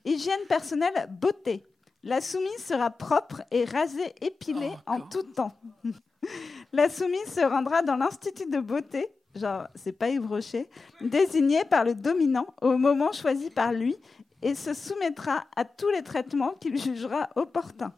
Hygiène personnelle, beauté. La soumise sera propre et rasée, épilée en tout temps. La soumise se rendra dans l'institut de beauté, genre, c'est pas Yves Rocher, désigné par le dominant au moment choisi par lui et se soumettra à tous les traitements qu'il jugera opportuns.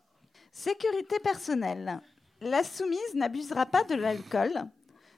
Sécurité personnelle. La soumise n'abusera pas de l'alcool,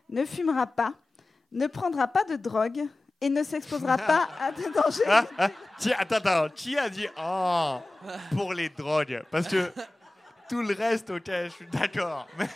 ne fumera pas, ne prendra pas de drogue et ne s'exposera pas à des dangers. Ah, ah, tiens, attends, attends. Qui a dit oh pour les drogues? Parce que tout le reste, ok, je suis d'accord. Mais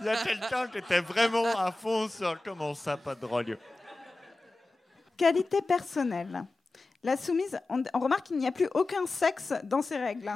il y a quelqu'un qui était vraiment à fond sur comment ça, pas de drogue. Qualité personnelle. La soumise, on, on remarque qu'il n'y a plus aucun sexe dans ces règles.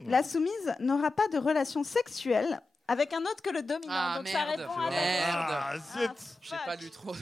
La soumise n'aura pas de relation sexuelle avec un autre que le dominant. Ah, Donc ça merde, répond à merde. Ah, zut J'ai pas lu trop.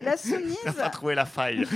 La soumise T'as pas trouvé la faille.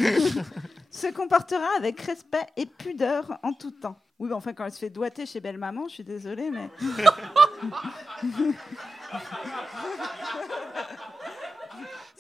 se comportera avec respect et pudeur en tout temps. Oui, mais enfin, quand elle se fait doigter chez Belle Maman, je suis désolée, mais.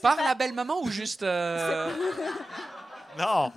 Par la belle maman ou juste. euh, Non,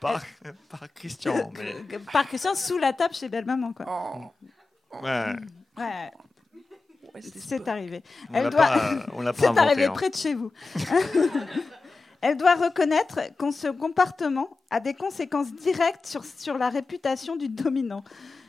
par, par Christian. Mais... Par Christian, sous la table chez Belle Maman, quoi. Ouais, Ouais. C'est arrivé. on Elle l'a doit- pas, on l'a pas C'est arrivé hein. près de chez vous. Elle doit reconnaître qu'on ce comportement a des conséquences directes sur, sur la réputation du dominant.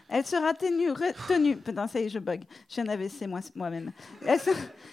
Elle sera tenue, re- tenue putain, ça y est, je bug, je viens d'AVC moi- moi-même. Elle, se-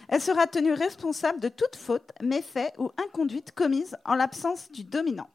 elle sera tenue responsable de toute faute, méfait ou inconduite commise en l'absence du dominant.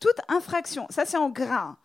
Toute infraction, ça c'est en gras, hein.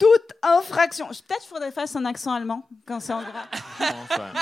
Toute infraction, peut-être faudrait que je fasse un accent allemand quand c'est en gras. Ça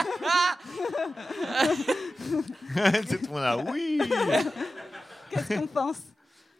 C'est tout là. Oui Qu'est-ce qu'on pense?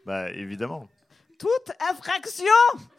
Bah, évidemment. toute infraction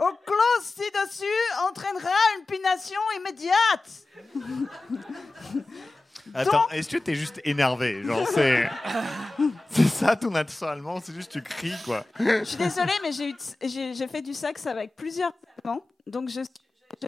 au clause ci-dessus entraînera une punition immédiate. Attends, est-ce que t'es juste énervé Genre, c'est. C'est ça ton accent allemand, c'est juste tu cries quoi. Je suis désolée, mais j'ai eu- j'ai j'ai fait du sexe avec plusieurs Allemands, donc je, je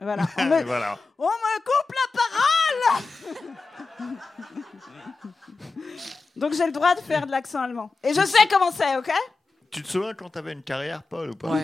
Voilà. On me, voilà. on me coupe la parole Donc j'ai le droit de faire de l'accent allemand. Et je sais comment c'est, ok? Tu te souviens quand t'avais une carrière, Paul, ou pas Ouais.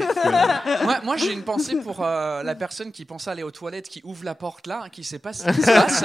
Moi, moi, j'ai une pensée pour euh, la personne qui pense aller aux toilettes, qui ouvre la porte là, qui sait pas ce qui se passe,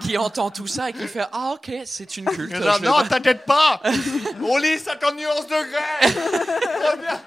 qui entend tout ça et qui fait Ah, ok, c'est une culte. Genre, non, pas- t'inquiète pas On lit 50 nuances degrés Trop bien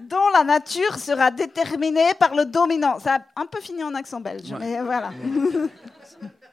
Dont la nature sera déterminée par le dominant. Ça a un peu fini en accent belge, Ouais. mais voilà.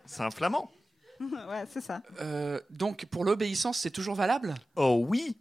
C'est un flamand. ouais, c'est ça. Euh, donc, pour l'obéissance, c'est toujours valable? Oh oui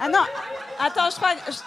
Ah non, attends, je crois, que- je,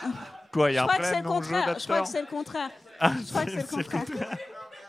Quoi, il y je a un crois que c'est le contraire. Je crois que c'est le contraire. Ah, Je crois que c'est le contraire.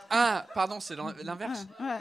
Ah, pardon, c'est l'in- l'inverse. Ouais.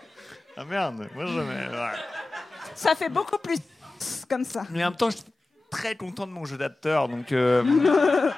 Ah merde, moi je mets. ouais. Ça fait beaucoup plus comme ça. Mais en même temps, je suis très content de mon jeu d'acteur, donc. euh,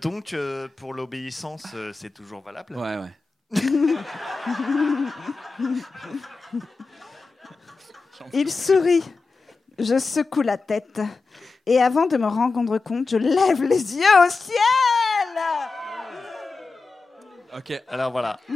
donc, euh, pour l'obéissance, euh, c'est toujours valable. Ouais, ouais. Il sourit. Je secoue la tête. Et avant de me rendre compte, je lève les yeux au ciel. Ok. Alors voilà.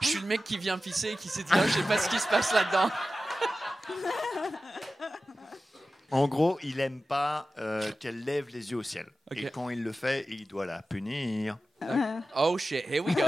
Je suis le mec qui vient pisser et qui s'est dit Ah, je sais pas ce qui se passe là-dedans. En gros, il aime pas euh, qu'elle lève les yeux au ciel. Et quand il le fait, il doit la punir. Oh shit, here we go.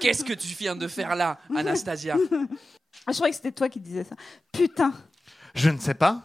Qu'est-ce que tu viens de faire là, Anastasia? Je croyais que c'était toi qui disais ça. Putain. Je ne sais pas.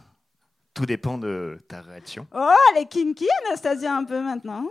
Tout dépend de ta réaction. Oh, elle est kinky, Anastasia, un peu maintenant.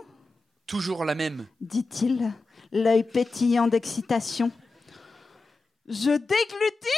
Toujours la même. Dit-il, l'œil pétillant d'excitation. Je déglutis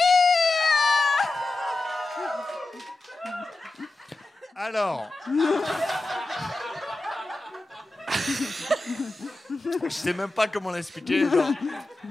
Alors. Je sais même pas comment l'expliquer. genre,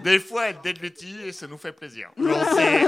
Des fois, elle déglutit et ça nous fait plaisir. C'est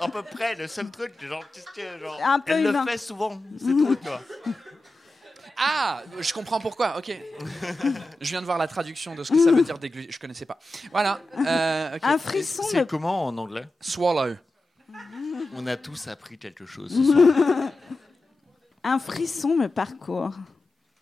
à peu près le seul truc. Genre, tu sais, genre, Un peu elle humain. le fait souvent. C'est tout, quoi. Ah, je comprends pourquoi. Ok. je viens de voir la traduction de ce que ça veut dire déglu. Je connaissais pas. Voilà. euh. Un frisson C'est me... comment en anglais? Swallow. On a tous appris quelque chose ce soir. Un frisson me parcourt.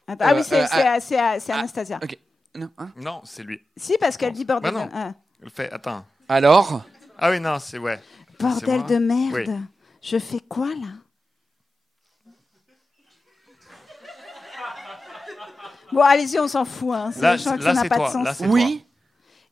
Attends, Euh, ah oui, c'est euh, c'est- c'est- c'est ah, Anastasia. Non, hein? Non, c'est lui. Si, parce qu'elle dit bordel. Bah non. de... ah. Elle fait. Attends. Alors? Ah oui, non, c'est ouais. Bordel de merde. Oui. Je fais quoi là? Bon, allez-y, on s'en fout. Hein. C'est- Là, je crois que là, ça n'a c'est pas toi. de sens. Là, Oui.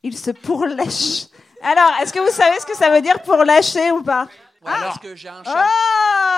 Il se pourlèche. Alors, est-ce que vous savez ce que ça veut dire pour lâcher ou pas? Parce que j'ai un chat.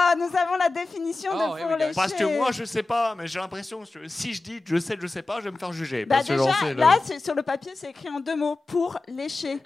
Ah, nous avons la définition Oh, de go. pourlécher. Parce que moi, je sais pas, mais j'ai l'impression que si je dis je sais, je sais pas, je vais me faire juger. Bah parce déjà, là, c'est- sur le papier, c'est écrit en deux mots pour lécher.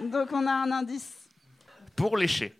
Donc on a un indice. Pour lécher.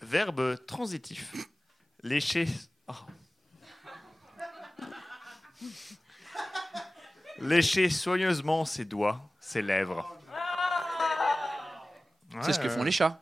Verbe transitif. Lécher. Oh. Lécher soigneusement ses doigts, ses lèvres. C'est ce que font les chats.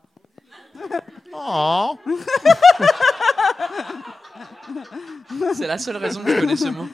Oh. C'est la seule raison que je connais ce mot.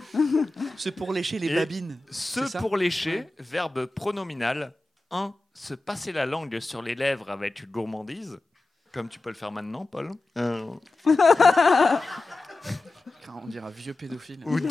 C'est pour lécher les Et babines. Ce pour lécher, verbe pronominal. 1. Se passer la langue sur les lèvres avec gourmandise. Comme tu peux le faire maintenant, Paul. Euh, On dirait un vieux pédophile. Ou deux.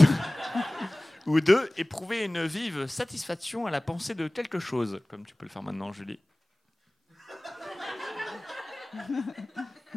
Ou deux, éprouver une vive satisfaction à la pensée de quelque chose, comme tu peux le faire maintenant, Julie.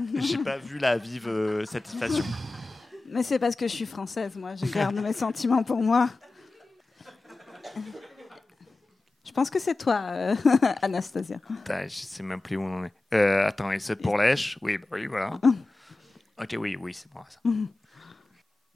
J'ai pas vu la vive euh, satisfaction. Mais c'est parce que je suis française, moi. Je garde mes sentiments pour moi. Je pense que c'est toi, euh, Anastasia. Putain, je sais même plus où on en est. Euh, attends, et ce pour lèche Oui, bah oui, voilà. Ok, oui, oui, c'est moi ça.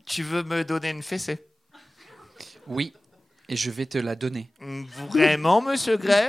Tu veux me donner une fessée? Oui. Et je vais te la donner. Vraiment, monsieur Gray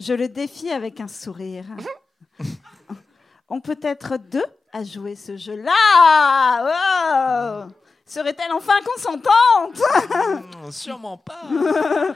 Je le défie avec un sourire. On peut être deux à jouer ce jeu-là. Oh Serait-elle enfin consentante? Hmm, Sûrement pas.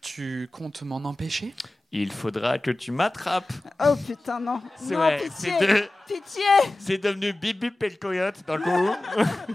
Tu comptes m'en empêcher? Il faudra que tu m'attrapes. Oh putain, non. C'est non, vrai, pitié. c'est de- Pitié. C'est devenu Bip Bip et le coyote dans le coup.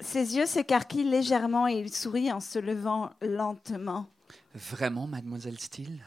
Ses yeux s'écarquillent légèrement et il sourit en se levant lentement. Vraiment, mademoiselle Steele?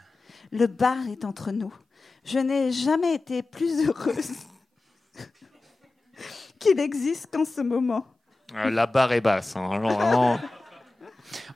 Le bar est entre nous. Je n'ai jamais été plus heureuse qu'il existe qu'en ce moment. Euh, la barre est basse. hein, genre vraiment.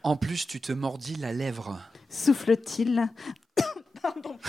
En plus, tu te mordis la lèvre. Souffle-t-il. Pardon.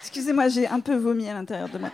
Excusez-moi, j'ai un peu vomi à l'intérieur de moi.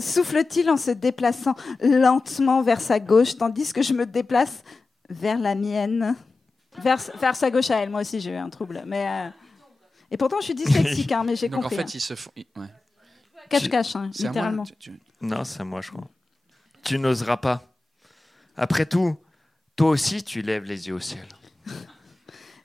Souffle-t-il en se déplaçant lentement vers sa gauche, tandis que je me déplace vers la mienne? Vers, vers sa gauche à elle, moi aussi j'ai eu un trouble. Mais, euh, Et pourtant je suis dyslexique, hein, mais j'ai Donc compris. en fait, ils se font. ils- ouais. Cache-cache, hein, C'est à moi, littéralement. tu- tu- Non, c'est à moi, je crois. Tu n'oseras pas. Après tout, toi aussi, tu lèves les yeux au ciel.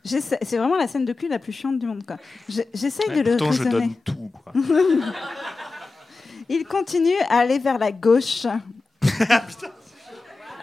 C'est vraiment la scène de cul la plus chiante du monde. quoi. Je- J'essaye de le pourtant, je raisonner. donne tout. Quoi. Il continue à aller vers la gauche.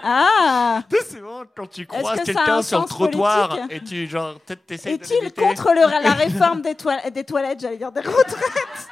ah c'est vraiment quand tu croises que quelqu'un un sur le trottoir et tu genre de Est-il contre le- la réforme des, toilettes, des toilettes, j'allais dire des retraites?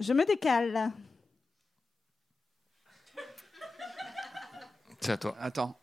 Je me décale. C'est à toi. Attends.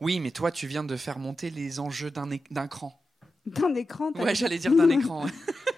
Oui, mais toi, tu viens de faire monter les enjeux d'un é- d'un cran. D'un écran. t'as Ouais, dit. j'allais dire d'un écran.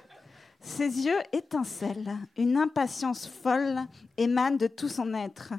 Ses yeux étincellent. Une impatience folle émane de tout son être.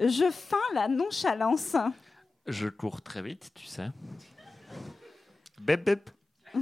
Je feins la nonchalance. Je cours très vite, tu sais. Bep bep.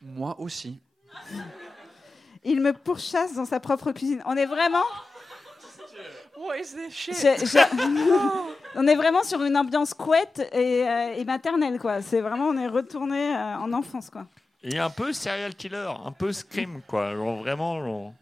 Moi aussi. Il me pourchasse dans sa propre cuisine. On est vraiment. Je- je- on est vraiment sur une ambiance couette et, euh, et maternelle, quoi. C'est vraiment, on est retourné euh, en enfance, quoi. Et un peu serial killer, un peu scream, quoi. Genre vraiment, genre,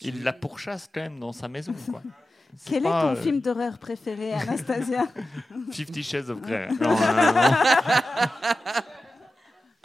il la pourchasse quand même dans sa maison, quoi. Quel pas, est ton euh, film d'horreur préféré, Anastasia? Fifty Shades of Grey.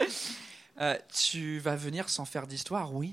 Euh, Euh, tu vas venir sans faire d'histoire, oui.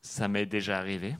ça m'est déjà arrivé.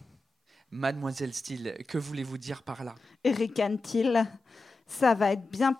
Mademoiselle Steele, que voulez-vous dire par là? Ricane-t-il. Ça va être bien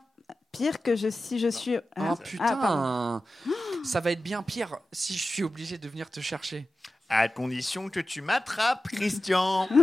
pire que je, si je suis. Oh Ah, putain ah, pardon. Ça va être bien pire si je suis obligé de venir te chercher. À condition que tu m'attrapes, Christian.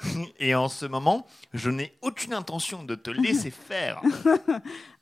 Et en ce moment, je n'ai aucune intention de te laisser faire.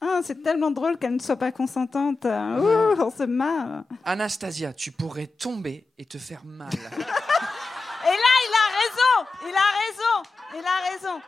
Ah, c'est tellement drôle qu'elle ne soit pas consentante. Ouh, on se marre. Anastasia, tu pourrais tomber et te faire mal. Et là, il a raison Il a raison Il a raison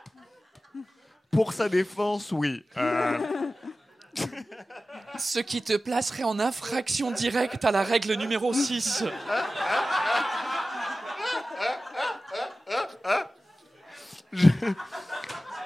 Pour sa défense, oui. Euh, Ce qui te placerait en infraction directe à la règle numéro 6.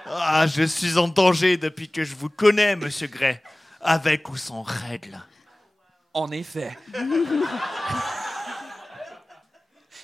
Ah, je suis en danger depuis que je vous connais, monsieur Gray. Avec ou sans règle. En effet.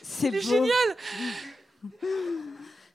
C'est génial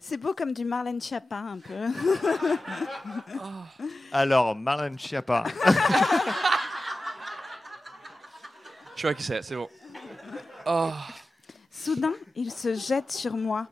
C'est beau comme du Marlène Schiappa, un peu. Alors, Marlène Schiappa. Je vois qui c'est, c'est bon. Oh. Soudain, il se jette sur moi,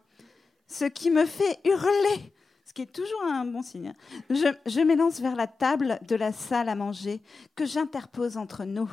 ce qui me fait hurler, ce qui est toujours un bon signe. Je, je m'élance vers la table de la salle à manger que j'interpose entre nous.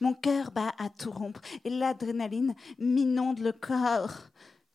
Mon cœur bat à tout rompre et l'adrénaline m'inonde le corps.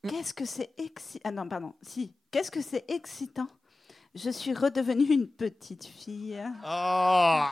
Qu'est-ce que c'est excitant Ah non, pardon, si. Qu'est-ce que c'est excitant? Je suis redevenue une petite fille. Oh.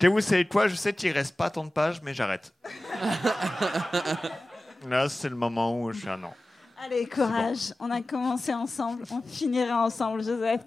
Et vous savez quoi Je sais qu'il reste pas tant de pages, mais j'arrête. Là, c'est le moment où je suis un non. Allez, courage. On a commencé ensemble, on finira ensemble, Joseph.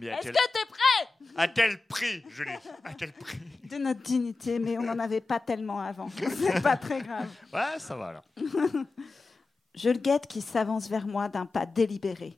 Est-ce quel, que t'es prêt à quel prix, Julie À quel prix De notre dignité, mais on n'en avait pas tellement avant. C'est pas très grave. Ouais, ça va alors. Je le guette qui s'avance vers moi d'un pas délibéré.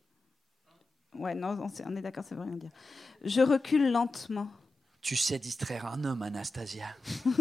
Ouais, non, on est d'accord, ça veut rien dire. Je recule lentement. Tu sais distraire un homme, Anastasia.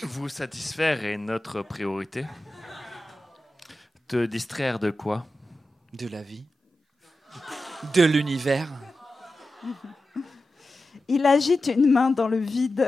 Vous satisfaire est notre priorité. Te distraire de quoi? De la vie. De l'univers. Il agite une main dans le vide.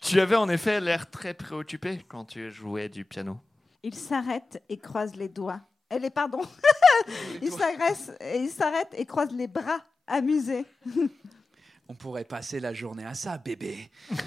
Tu avais en effet l'air très préoccupé quand tu jouais du piano. Il s'arrête et croise les doigts. Elle est pardon. il s'agresse- il s'arrête et croise les bras, amusé. On pourrait passer la journée à ça, bébé.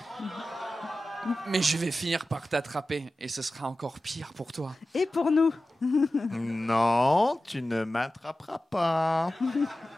Mais je vais finir par t'attraper et ce sera encore pire pour toi. Et pour nous. Non, tu ne m'attraperas pas.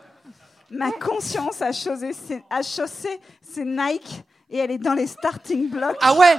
Ma conscience a chaussé, ses, a chaussé ses Nike et elle est dans les starting blocks. Ah ouais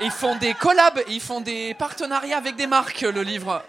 Ils font des collabs, ils font des partenariats avec des marques, le livre.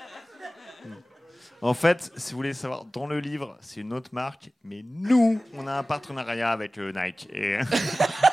En fait, si vous voulez savoir, dans le livre, c'est une autre marque, mais nous, on a un partenariat avec euh, Nike. Et...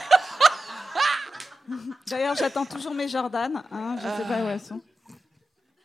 D'ailleurs, j'attends toujours mes Jordan. hein, je sais pas où elles sont.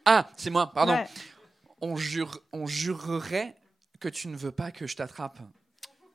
Ah, c'est moi, pardon. Ouais. On, jure, on jurerait que tu ne veux pas que je t'attrape.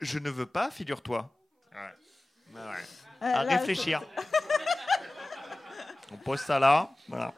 Je ne veux pas, figure-toi. Ouais. Ouais, ouais. Euh, à là, réfléchir. On pose ça là. Voilà.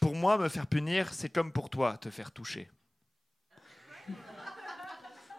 Pour moi, me faire punir, c'est comme pour toi, te faire toucher.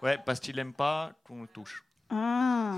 Ouais, parce qu'il aime pas qu'on le touche. Ah.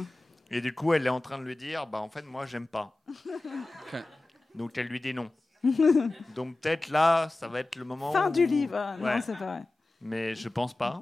Et du coup, elle est en train de lui dire, bah en fait, moi, j'aime pas. Donc elle lui dit non. Donc peut-être là, ça va être le moment. Fin où- du livre. Ouais. Non, c'est pas vrai. Mais je pense pas.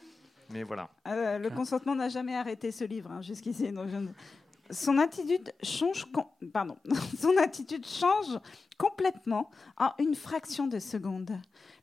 Mais voilà. Euh, le consentement n'a jamais arrêté ce livre hein, jusqu'ici. donc je Son attitude change. com- Pardon. Son attitude change complètement en une fraction de seconde.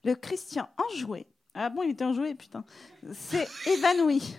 Le Christian enjoué. Ah bon, il était enjoué, putain. S'est évanoui.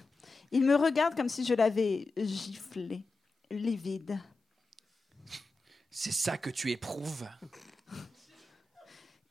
Il me regarde comme si je l'avais giflé, livide. C'est ça que tu éprouves.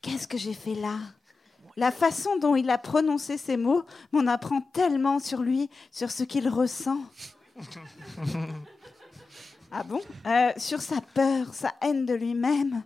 Qu'est-ce que j'ai fait là? La façon dont il a prononcé ces mots m'en apprend tellement sur lui, sur ce qu'il ressent. Ah bon? Euh, Sur sa peur, sa haine de lui-même.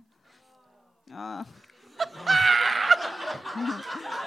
Ah.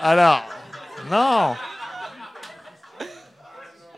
Alors, non.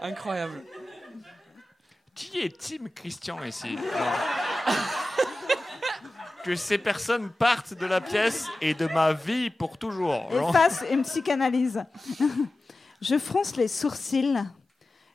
Incroyable. Qui est Tim Christian ici? Que ces personnes partent de la pièce et de ma vie pour toujours. Et face une psychanalyse. Je fronce les sourcils.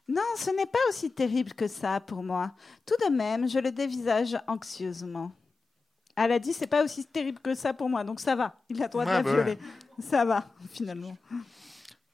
Non, ce n'est pas aussi terrible que ça pour moi. Tout de même, je le dévisage anxieusement. Elle a dit c'est pas aussi terrible que ça pour moi, donc ça va. Il a droit de Ouais, la bah violer. Ça va, finalement.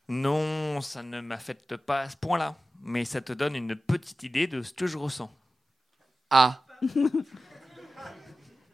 Non, ça ne m'affecte pas à ce point-là, mais ça te donne une petite idée de ce que je ressens. Ah,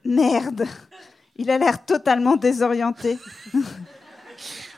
Merde Il a l'air totalement désorienté.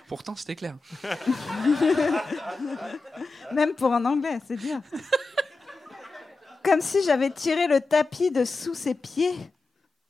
pourtant c'était clair. Même pour un anglais, c'est bien. Comme si j'avais tiré le tapis de sous ses pieds.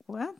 What?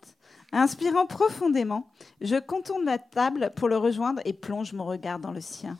Inspirant profondément, je contourne la table pour le rejoindre et plonge mon regard dans le sien.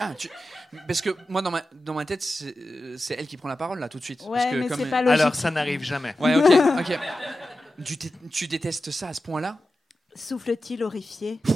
Ah, tu... parce que moi dans ma, dans ma tête c'est euh, c'est elle qui prend la parole là tout de suite. Ouais, Parce que mais comme- c'est pas logique. Alors, ça n'arrive jamais. Ouais, ok, ok. Tu, tu détestes ça à ce point-là? Souffle-t-il horrifié?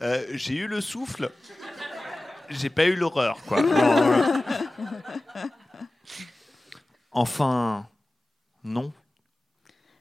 Euh, j'ai eu le souffle, j'ai pas eu l'horreur, quoi. Enfin, non.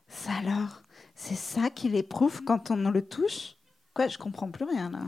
Ça alors, c'est ça qu'il éprouve quand on le touche Quoi, je comprends plus rien là.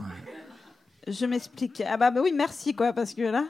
Je m'explique. Ah bah, bah oui, merci quoi, parce que là.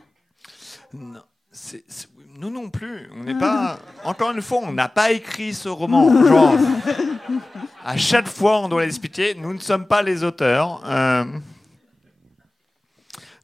Non, nous non plus. On n'est pas. Encore une fois, on n'a pas écrit ce roman. Genre, à chaque fois, on doit l'expliquer. Nous ne sommes pas les auteurs. Euh,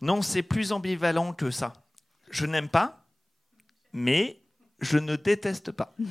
Non, c'est plus ambivalent que ça. Je n'aime pas, mais je ne déteste pas.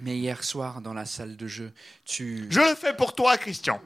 Mais hier soir dans la salle de jeu, tu. Je le fais pour toi, Christian.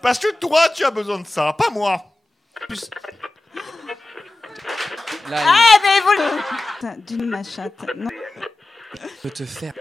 Parce que toi, tu as besoin de ça, pas moi. Plus- Là, Ah, mais vous le- D'une machate. Non. peut te faire.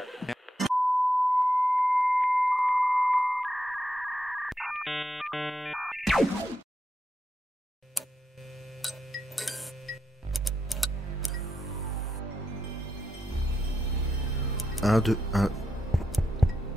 Un, deux, un.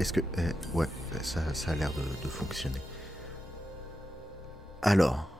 Est-ce que. eh, ouais, ça, a l'air de, fonctionner. Alors,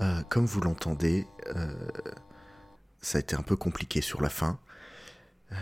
euh, comme vous l'entendez, euh, ça a été un peu compliqué sur la fin. Euh,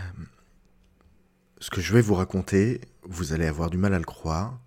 ce que je vais vous raconter, vous allez avoir du mal à le croire,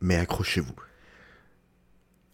mais accrochez-vous.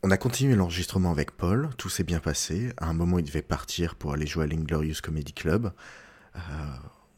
On a continué l'enregistrement avec Paul, tout s'est bien passé. À un moment, il devait partir pour aller jouer à l'Inglorious Comedy Club.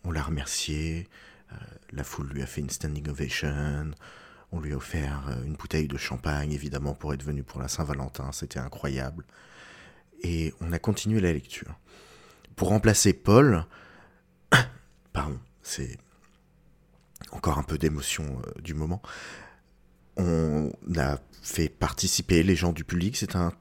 On l'a remercié, euh, la foule lui a fait une standing ovation, on lui a offert euh, une bouteille de champagne, évidemment, pour être venu pour la Saint-Valentin, c'était incroyable. Et on a continué la lecture. Pour remplacer Paul, pardon, c'est encore un peu d'émotion euh, du moment, on a fait participer les gens du public, c'est un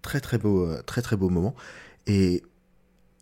très très beau, très très beau moment. Et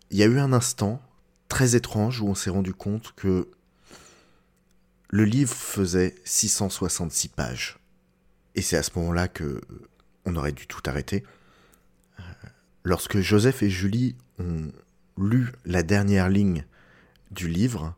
il y a eu un instant très étrange où on s'est rendu compte que le livre faisait 666 pages. Et c'est à ce moment-là que euh, on aurait dû tout arrêter. Euh, Lorsque Joseph et Julie ont lu la dernière ligne du livre,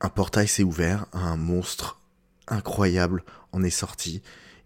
un portail s'est ouvert, un monstre incroyable en est sorti.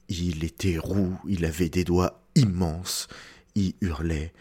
Il était roux, il avait des doigts immenses, il hurlait,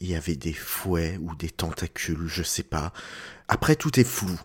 il y avait des fouets ou des tentacules, je sais pas. Après, tout est flou.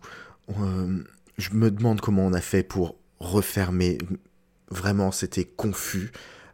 Euh, je me demande comment on a fait pour refermer. Vraiment, c'était confus.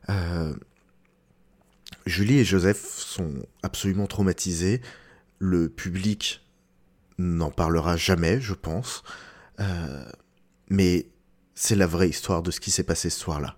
Euh, Julie et Joseph sont absolument traumatisés. Le public n'en parlera jamais, je pense. Euh, mais c'est la vraie histoire de ce qui s'est passé ce soir-là.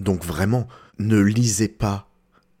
Donc vraiment, ne lisez pas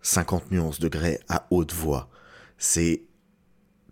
50 nuances de à haute voix. C'est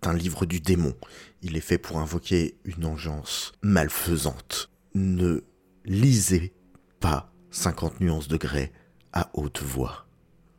un livre du démon. Il est fait pour invoquer une engeance malfaisante. Ne lisez pas 50 nuances de grès à haute voix.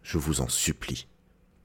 Je vous en supplie.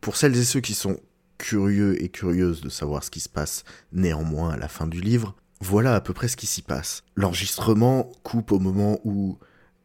Pour celles et ceux qui sont curieux et curieuses de savoir ce qui se passe néanmoins à la fin du livre, voilà à peu près ce qui s'y passe. L'enregistrement coupe au moment où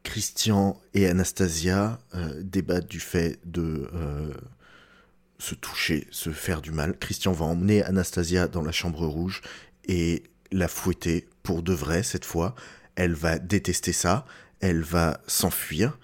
Christian et Anastasia euh, débattent du fait de euh, se toucher, se faire du mal. Christian va emmener Anastasia dans la chambre rouge et la fouetter pour de vrai cette fois. Elle va détester ça, elle va s'enfuir,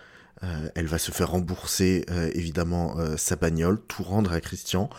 euh, elle va se faire rembourser évidemment sa bagnole, tout rendre à Christian,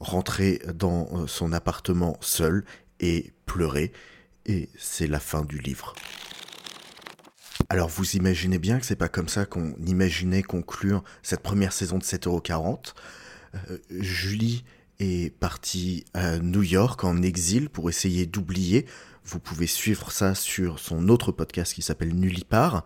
rentrer dans son appartement seul et pleurer. Et c'est la fin du livre. Alors vous imaginez bien que c'est pas comme ça qu'on imaginait conclure cette première saison de 7,40€. Euh, Julie est partie à New York en exil pour essayer d'oublier. Vous pouvez suivre ça sur son autre podcast qui s'appelle Nullipar.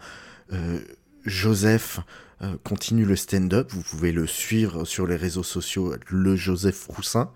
Euh, Joseph euh, continue le stand-up. Vous pouvez le suivre sur les réseaux sociaux, le Joseph Roussin.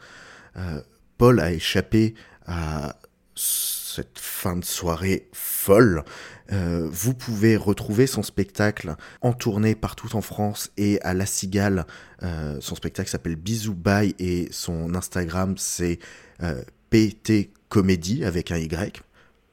Euh, Paul a échappé à cette fin de soirée folle. Euh, vous pouvez retrouver son spectacle en tournée partout en France et à La Cigale. Euh, son spectacle s'appelle Bisou Bye et son Instagram c'est euh, PT Comedy avec un Y,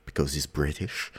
because he's British.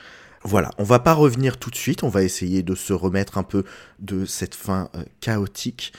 Voilà, on va pas revenir tout de suite, on va essayer de se remettre un peu de cette fin euh, chaotique.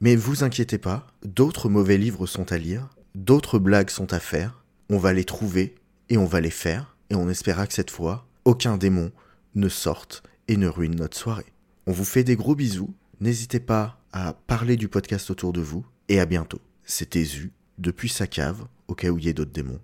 Mais vous inquiétez pas, d'autres mauvais livres sont à lire, d'autres blagues sont à faire, on va les trouver et on va les faire, et on espéra que cette fois, aucun démon ne sorte et ne ruine notre soirée. On vous fait des gros bisous, n'hésitez pas à parler du podcast autour de vous, et à bientôt. C'était Zu, depuis sa cave, au cas où il y ait d'autres démons.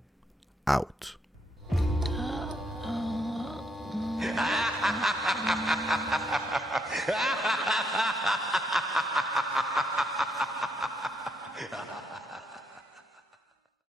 Out.